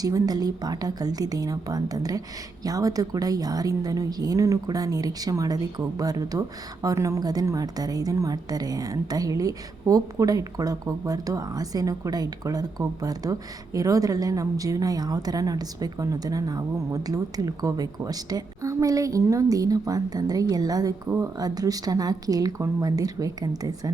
ಜೀವನದಲ್ಲಿ ಪಾಠ ಕಲ್ತಿದ್ದೇನಪ್ಪ ಅಂತಂದರೆ, ಯಾವತ್ತೂ ಕೂಡ ಯಾರಿಂದನೂ ಏನೂ ಕೂಡ ನಿರೀಕ್ಷೆ ಮಾಡೋದಕ್ಕೆ ಹೋಗ್ಬಾರ್ದು. ಅವ್ರು ನಮ್ಗೆ ಅದನ್ನು ಮಾಡ್ತಾರೆ ಇದನ್ನು ಮಾಡ್ತಾರೆ ಅಂತ ಹೇಳಿ ಹೋಪ್ ಕೂಡ ಇಟ್ಕೊಳ್ಳೋಕೆ ಹೋಗ್ಬಾರ್ದು, ಆಸೆನೂ ಕೂಡ ಇಟ್ಕೊಳ್ಳೋಕೆ ಹೋಗ್ಬಾರ್ದು. ಇರೋದ್ರಲ್ಲೇ ನಮ್ಮ ಜೀವನ ಯಾವ ಥರ ನಡೆಸ್ಬೇಕು ಅನ್ನೋದನ್ನು ನಾವು ಮೊದಲು ತಿಳ್ಕೋಬೇಕು ಅಷ್ಟೇ. ಆಮೇಲೆ ಇನ್ನೊಂದು ಏನಪ್ಪ ಅಂತಂದರೆ ಎಲ್ಲದಕ್ಕೂ ಅದೃಷ್ಟನ ಕೇಳ್ಕೊಂಡು ಬಂದಿರಬೇಕಂತೆ ಸೊ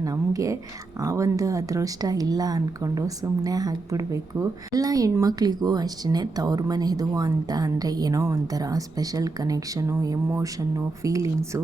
ನಮಗೆ ಆ ಒಂದು ಅದೃಷ್ಟ ಇಲ್ಲ ಅಂದ್ಕೊಂಡು ಸುಮ್ಮನೆ ಆಗಿಬಿಡ್ಬೇಕು ಎಲ್ಲ ಹೆಣ್ಮಕ್ಳಿಗೂ ಅಷ್ಟೇ ತವ್ರ ಮನೆದು ಅಂತ ಅಂದರೆ ಏನೋ ಒಂಥರ ಸ್ಪೆಷಲ್ ಕನೆಕ್ಷನು ಎಮೋಷನ್ನು ಫೀಲಿಂಗ್ಸು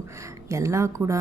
ಎಲ್ಲ ಕೂಡ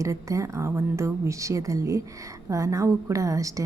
ಇರುತ್ತೆ ಆ ಒಂದು ವಿಷಯದಲ್ಲಿ. ನಾವು ಕೂಡ ಅಷ್ಟೇ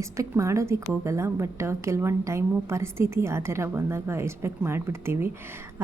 ಎಕ್ಸ್ಪೆಕ್ಟ್ ಮಾಡೋದಕ್ಕೆ ಹೋಗಲ್ಲ ಬಟ್ ಕೆಲವೊಂದು ಟೈಮು ಪರಿಸ್ಥಿತಿ ಆ ಥರ ಬಂದಾಗ ಎಕ್ಸ್ಪೆಕ್ಟ್ ಮಾಡಿಬಿಡ್ತೀವಿ.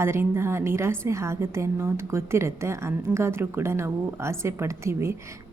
ಅದರಿಂದ ನಿರಾಸೆ ಆಗುತ್ತೆ ಅನ್ನೋದು ಗೊತ್ತಿರುತ್ತೆ. ಹಂಗಾದ್ರೂ ಕೂಡ ನಾವು ಆಸೆ ಪಡ್ತೀವಿ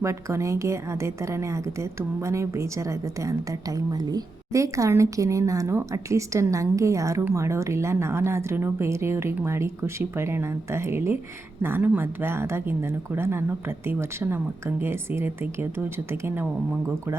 ಬಟ್ ಕೊನೆಗೆ ಅದೇ ಥರನೇ ಆಗುತ್ತೆ. ತುಂಬಾ ಬೇಜಾರಾಗುತ್ತೆ ಅಂಥ ಟೈಮಲ್ಲಿ ಇದೇ ಕಾರಣಕ್ಕೇನೆ ನಾನು ಅಟ್ಲೀಸ್ಟ್ ನನಗೆ ಯಾರೂ ಮಾಡೋರಿಲ್ಲ. ನಾನಾದ್ರೂ ಬೇರೆಯವ್ರಿಗೆ ಮಾಡಿ ಖುಷಿ ಪಡೋಣ ಅಂತ ಹೇಳಿ ನಾನು ಮದುವೆ ಆದಾಗಿಂದನೂ ಕೂಡ ನಾನು ಪ್ರತಿ ವರ್ಷ ನಮ್ಮ ಅಕ್ಕಂಗೆ ಸೀರೆ ತೆಗೆಯೋದು, ಜೊತೆಗೆ ನಮ್ಮ ಅಮ್ಮಂಗೂ ಕೂಡ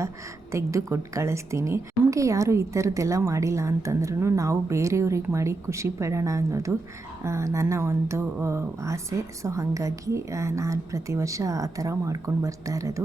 ತೆಗೆದು ಕೊಟ್ಟು ಕಳಿಸ್ತೀನಿ. ನಮಗೆ ಯಾರು ಈ ಥರದ್ದೆಲ್ಲ ಮಾಡಿಲ್ಲ ಅಂತಂದ್ರೂ ನಾವು ಬೇರೆಯವ್ರಿಗೆ ಮಾಡಿ ಖುಷಿ ಪಡೋಣ ಅನ್ನೋದು ನನ್ನ ಒಂದು ಆಸೆ. ಸೊ ಹಾಗಾಗಿ ನಾನು ಪ್ರತಿ ವರ್ಷ ಆ ಥರ ಮಾಡ್ಕೊಂಡು ಬರ್ತಾ ಇರೋದು.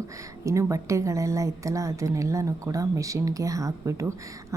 ಇನ್ನು ಬಟ್ಟೆಗಳೆಲ್ಲ ಇತ್ತಲ್ಲ, ಅದನ್ನೆಲ್ಲನೂ ಕೂಡ ಮೆಷಿನ್ಗೆ ಹಾಕಿಬಿಟ್ಟು,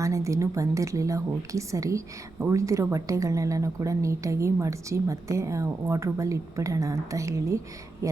ಆನಂದ್ ಇನ್ನೂ ಬಂದಿರಲಿಲ್ಲ, ಹೋಗಿ ಸರಿ. ಉಳಿದಿರೋ ಬಟ್ಟೆಗಳನ್ನೆಲ್ಲನೂ ಕೂಡ ನೀಟಾಗಿ ಮಡಚಿ, ಮತ್ತೆ ವಾಡ್ರೂಬಲ್ಲಿ ಇಟ್ಬಿಡೋಣ ಅಂತ ಹೇಳಿ,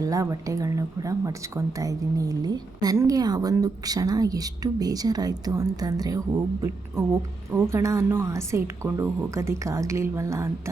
ಎಲ್ಲ ಬಟ್ಟೆಗಳನ್ನೂ ಕೂಡ ಮಡ್ಚ್ಕೊತಾ ಇದ್ದೀನಿ ಇಲ್ಲಿ. ನನಗೆ ಆ ಒಂದು ಕ್ಷಣ ಎಷ್ಟು ಬೇಜಾರಾಯಿತು ಅಂತಂದರೆ ಹೋಗ್ಬಿಟ್ಟು ಹೋಗ್, ಹೋಗೋಣ ಅನ್ನೋ ಆಸೆ ಇಟ್ಕೊಂಡು ಹೋಗೋದಕ್ಕೆ ಆಗಲಿಲ್ವಲ್ಲ ಅಂತ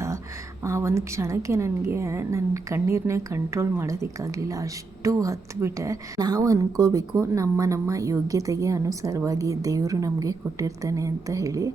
ಆ ಒಂದು ಕ್ಷಣಕ್ಕೆ ನನಗೆ ನನ್ನ ಕಣ್ಣೀರನ್ನೇ ಕಂಟ್ರೋಲ್ ಮಾಡೋದಕ್ಕಾಗಲಿಲ್ಲ. ಅಷ್ಟು ಹತ್ಬಿಟ್ಟೆ ನಾವು ಅನ್ಕೋಬೇಕು ನಮ್ಮ ನಮ್ಮ ಯೋಗ್ಯತೆಗೆ ಅನುಸಾರವಾಗಿ ದೇವರು ನಮಗೆ ಕೊಟ್ಟಿರ್ತಾನೆ ಅಂತ ಹೇಳಿ,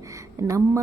ನಮ್ಮ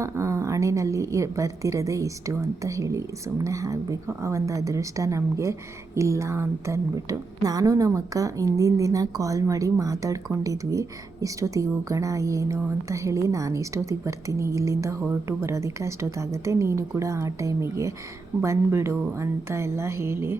ಹಣಿನಲ್ಲಿ ಬರ್ತಿರೋದೇ ಇಷ್ಟು ಅಂತ ಹೇಳಿ ಸುಮ್ಮನೆ ಆಗಬೇಕು ಆ ಒಂದು ಅದೃಷ್ಟ ನಮಗೆ ಇಲ್ಲ ಅಂತ ಅಂದ್ಬಿಟ್ಟು ನಾನು ನಮ್ಮ ಅಕ್ಕ ಹಿಂದಿನ ದಿನ ಕಾಲ್ ಮಾಡಿ ಮಾತಾಡ್ಕೊಂಡಿದ್ವಿ, ಇಷ್ಟೊತ್ತಿಗೆ ಹೋಗೋಣ, ಏನು? ಅಂತ ಹೇಳಿ, ನಾನು ಇಷ್ಟೊತ್ತಿಗೆ ಬರ್ತೀನಿ, ಇಲ್ಲಿಂದ ಹೊರಟು ಬರೋದಕ್ಕೆ ಅಷ್ಟೊತ್ತಾಗುತ್ತೆ, ನೀನು ಕೂಡ ಆ ಟೈಮಿಗೆ ಬಂದ್ಬಿಡು ಅಂತ ಎಲ್ಲ ಹೇಳಿ.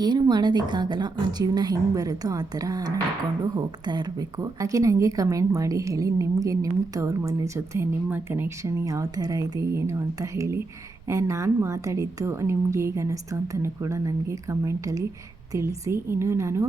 ಏನು ಮಾಡೋದಕ್ಕಾಗಲ್ಲ ಜೀವನ ಹೆಂಗೆ ಬರುತ್ತೋ ಆ ಥರ ನಡ್ಕೊಂಡು ಹೋಗ್ತಾ ಇರಬೇಕು. ಹಾಗೆ ನನಗೆ ಕಮೆಂಟ್ ಮಾಡಿ ಹೇಳಿ, ನಿಮಗೆ ನಿಮ್ಮ ತವ್ರ ಮನೆ ಜೊತೆ ನಿಮ್ಮ ಕನೆಕ್ಷನ್ ಯಾವ ಥರ ಇದೆ, ಏನು ಅಂತ ಹೇಳಿ. ನಾನು ಮಾತಾಡಿದ್ದು ನಿಮ್ಗೆ ಹೇಗೆ ಅನ್ನಿಸ್ತು ಅಂತಲೂ ಕೂಡ ನನಗೆ ಕಮೆಂಟಲ್ಲಿ ತಿಳಿಸಿ. ಇನ್ನು ನಾನು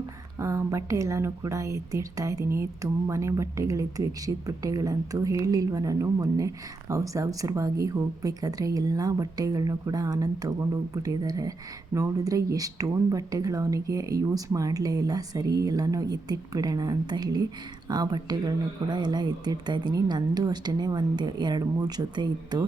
ಬಟ್ಟೆ ಎಲ್ಲನೂ ಕೂಡ ಎತ್ತಿಡ್ತಾ ಇದ್ದೀನಿ. ತುಂಬಾ ಬಟ್ಟೆಗಳಿತ್ತು, ಯಕ್ಷಿತ್ ಬಟ್ಟೆಗಳಂತೂ. ಹೇಳಿಲ್ವ ನಾನು, ಮೊನ್ನೆ ಅವಸ ಅವಸರವಾಗಿ ಹೋಗಬೇಕಾದ್ರೆ ಎಲ್ಲ ಬಟ್ಟೆಗಳನ್ನೂ ಕೂಡ ಆನಂದ್ ತೊಗೊಂಡು ಹೋಗ್ಬಿಟ್ಟಿದ್ದಾರೆ. ನೋಡಿದ್ರೆ ಎಷ್ಟೊಂದು ಬಟ್ಟೆಗಳು ಅವನಿಗೆ ಯೂಸ್ ಮಾಡಲೇ ಇಲ್ಲ. ಸರಿ, ಎಲ್ಲನೂ ಎತ್ತಿಟ್ಬಿಡೋಣ ಅಂತ ಹೇಳಿ ಆ ಬಟ್ಟೆಗಳನ್ನೂ ಕೂಡ ಎಲ್ಲ ಎತ್ತಿಡ್ತಾ ಇದ್ದೀನಿ. ನಂದು ಅಷ್ಟೇ ಒಂದು ಎರಡು ಮೂರು ಜೊತೆ ಇತ್ತು.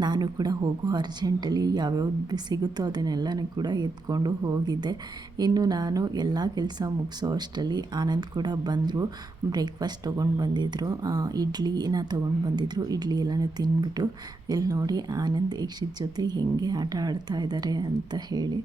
ನಾನು ಕೂಡ ಹೋಗೋ ಅರ್ಜೆಂಟಲ್ಲಿ ಯಾವ್ಯಾವ್ದು ಸಿಗುತ್ತೋ ಅದನ್ನೆಲ್ಲನೂ ಕೂಡ ಎತ್ಕೊಂಡು ಹೋಗಿದ್ದೆ. ಇನ್ನು ನಾನು ಎಲ್ಲ ಕೆಲಸ ಮುಗಿಸೋ ಅಷ್ಟರಲ್ಲಿ ಆನಂದ್ ಕೂಡ ಬಂದರು. ಬ್ರೇಕ್ಫಾಸ್ಟ್ ತೊಗೊಂಡು ಬಂದಿದ್ದರು ಇಡ್ಲಿನ ತೊಗೊಂಡು ಬಂದಿದ್ದರು ಇಡ್ಲಿ ಎಲ್ಲನೂ ತಿಂದ್ಬಿಟ್ಟು ಇಲ್ಲಿ ನೋಡಿ ಆನಂದ್ ಯಕ್ಷಿತ್ ಜೊತೆ ಹೆಂಗೆ ಆಟ ಆಡ್ತಾ ಇದ್ದಾರೆ ಅಂತ ಹೇಳಿ.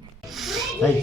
I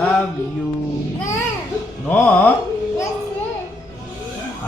love you no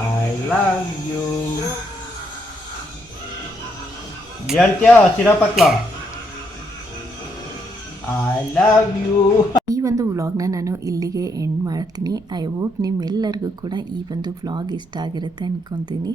I love you ಹೇಳ್ತೀಯ ಸಿರಪ್ಪ ಐ ಲವ್ ಯು ಈ ಒಂದು ವ್ಲಾಗ್ನ ನಾನು ಇಲ್ಲಿಗೆ ಎಂಡ್ ಮಾಡ್ತೀನಿ. ಐ ಹೋಪ್ ನಿಮ್ಮೆಲ್ಲರಿಗೂ ಕೂಡ ಈ ಒಂದು ವ್ಲಾಗ್ ಇಷ್ಟ ಆಗಿರುತ್ತೆ ಅಂದ್ಕೊತೀನಿ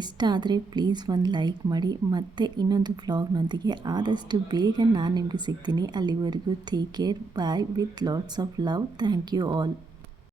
ಇಷ್ಟ ಆದರೆ ಪ್ಲೀಸ್ ಒಂದು ಲೈಕ್ ಮಾಡಿ. ಮತ್ತು ಇನ್ನೊಂದು ವ್ಲಾಗ್ನೊಂದಿಗೆ ಆದಷ್ಟು ಬೇಗ ನಾನು ನಿಮಗೆ ಸಿಗ್ತೀನಿ. ಅಲ್ಲಿವರೆಗೂ take care bye with lots of love thank you all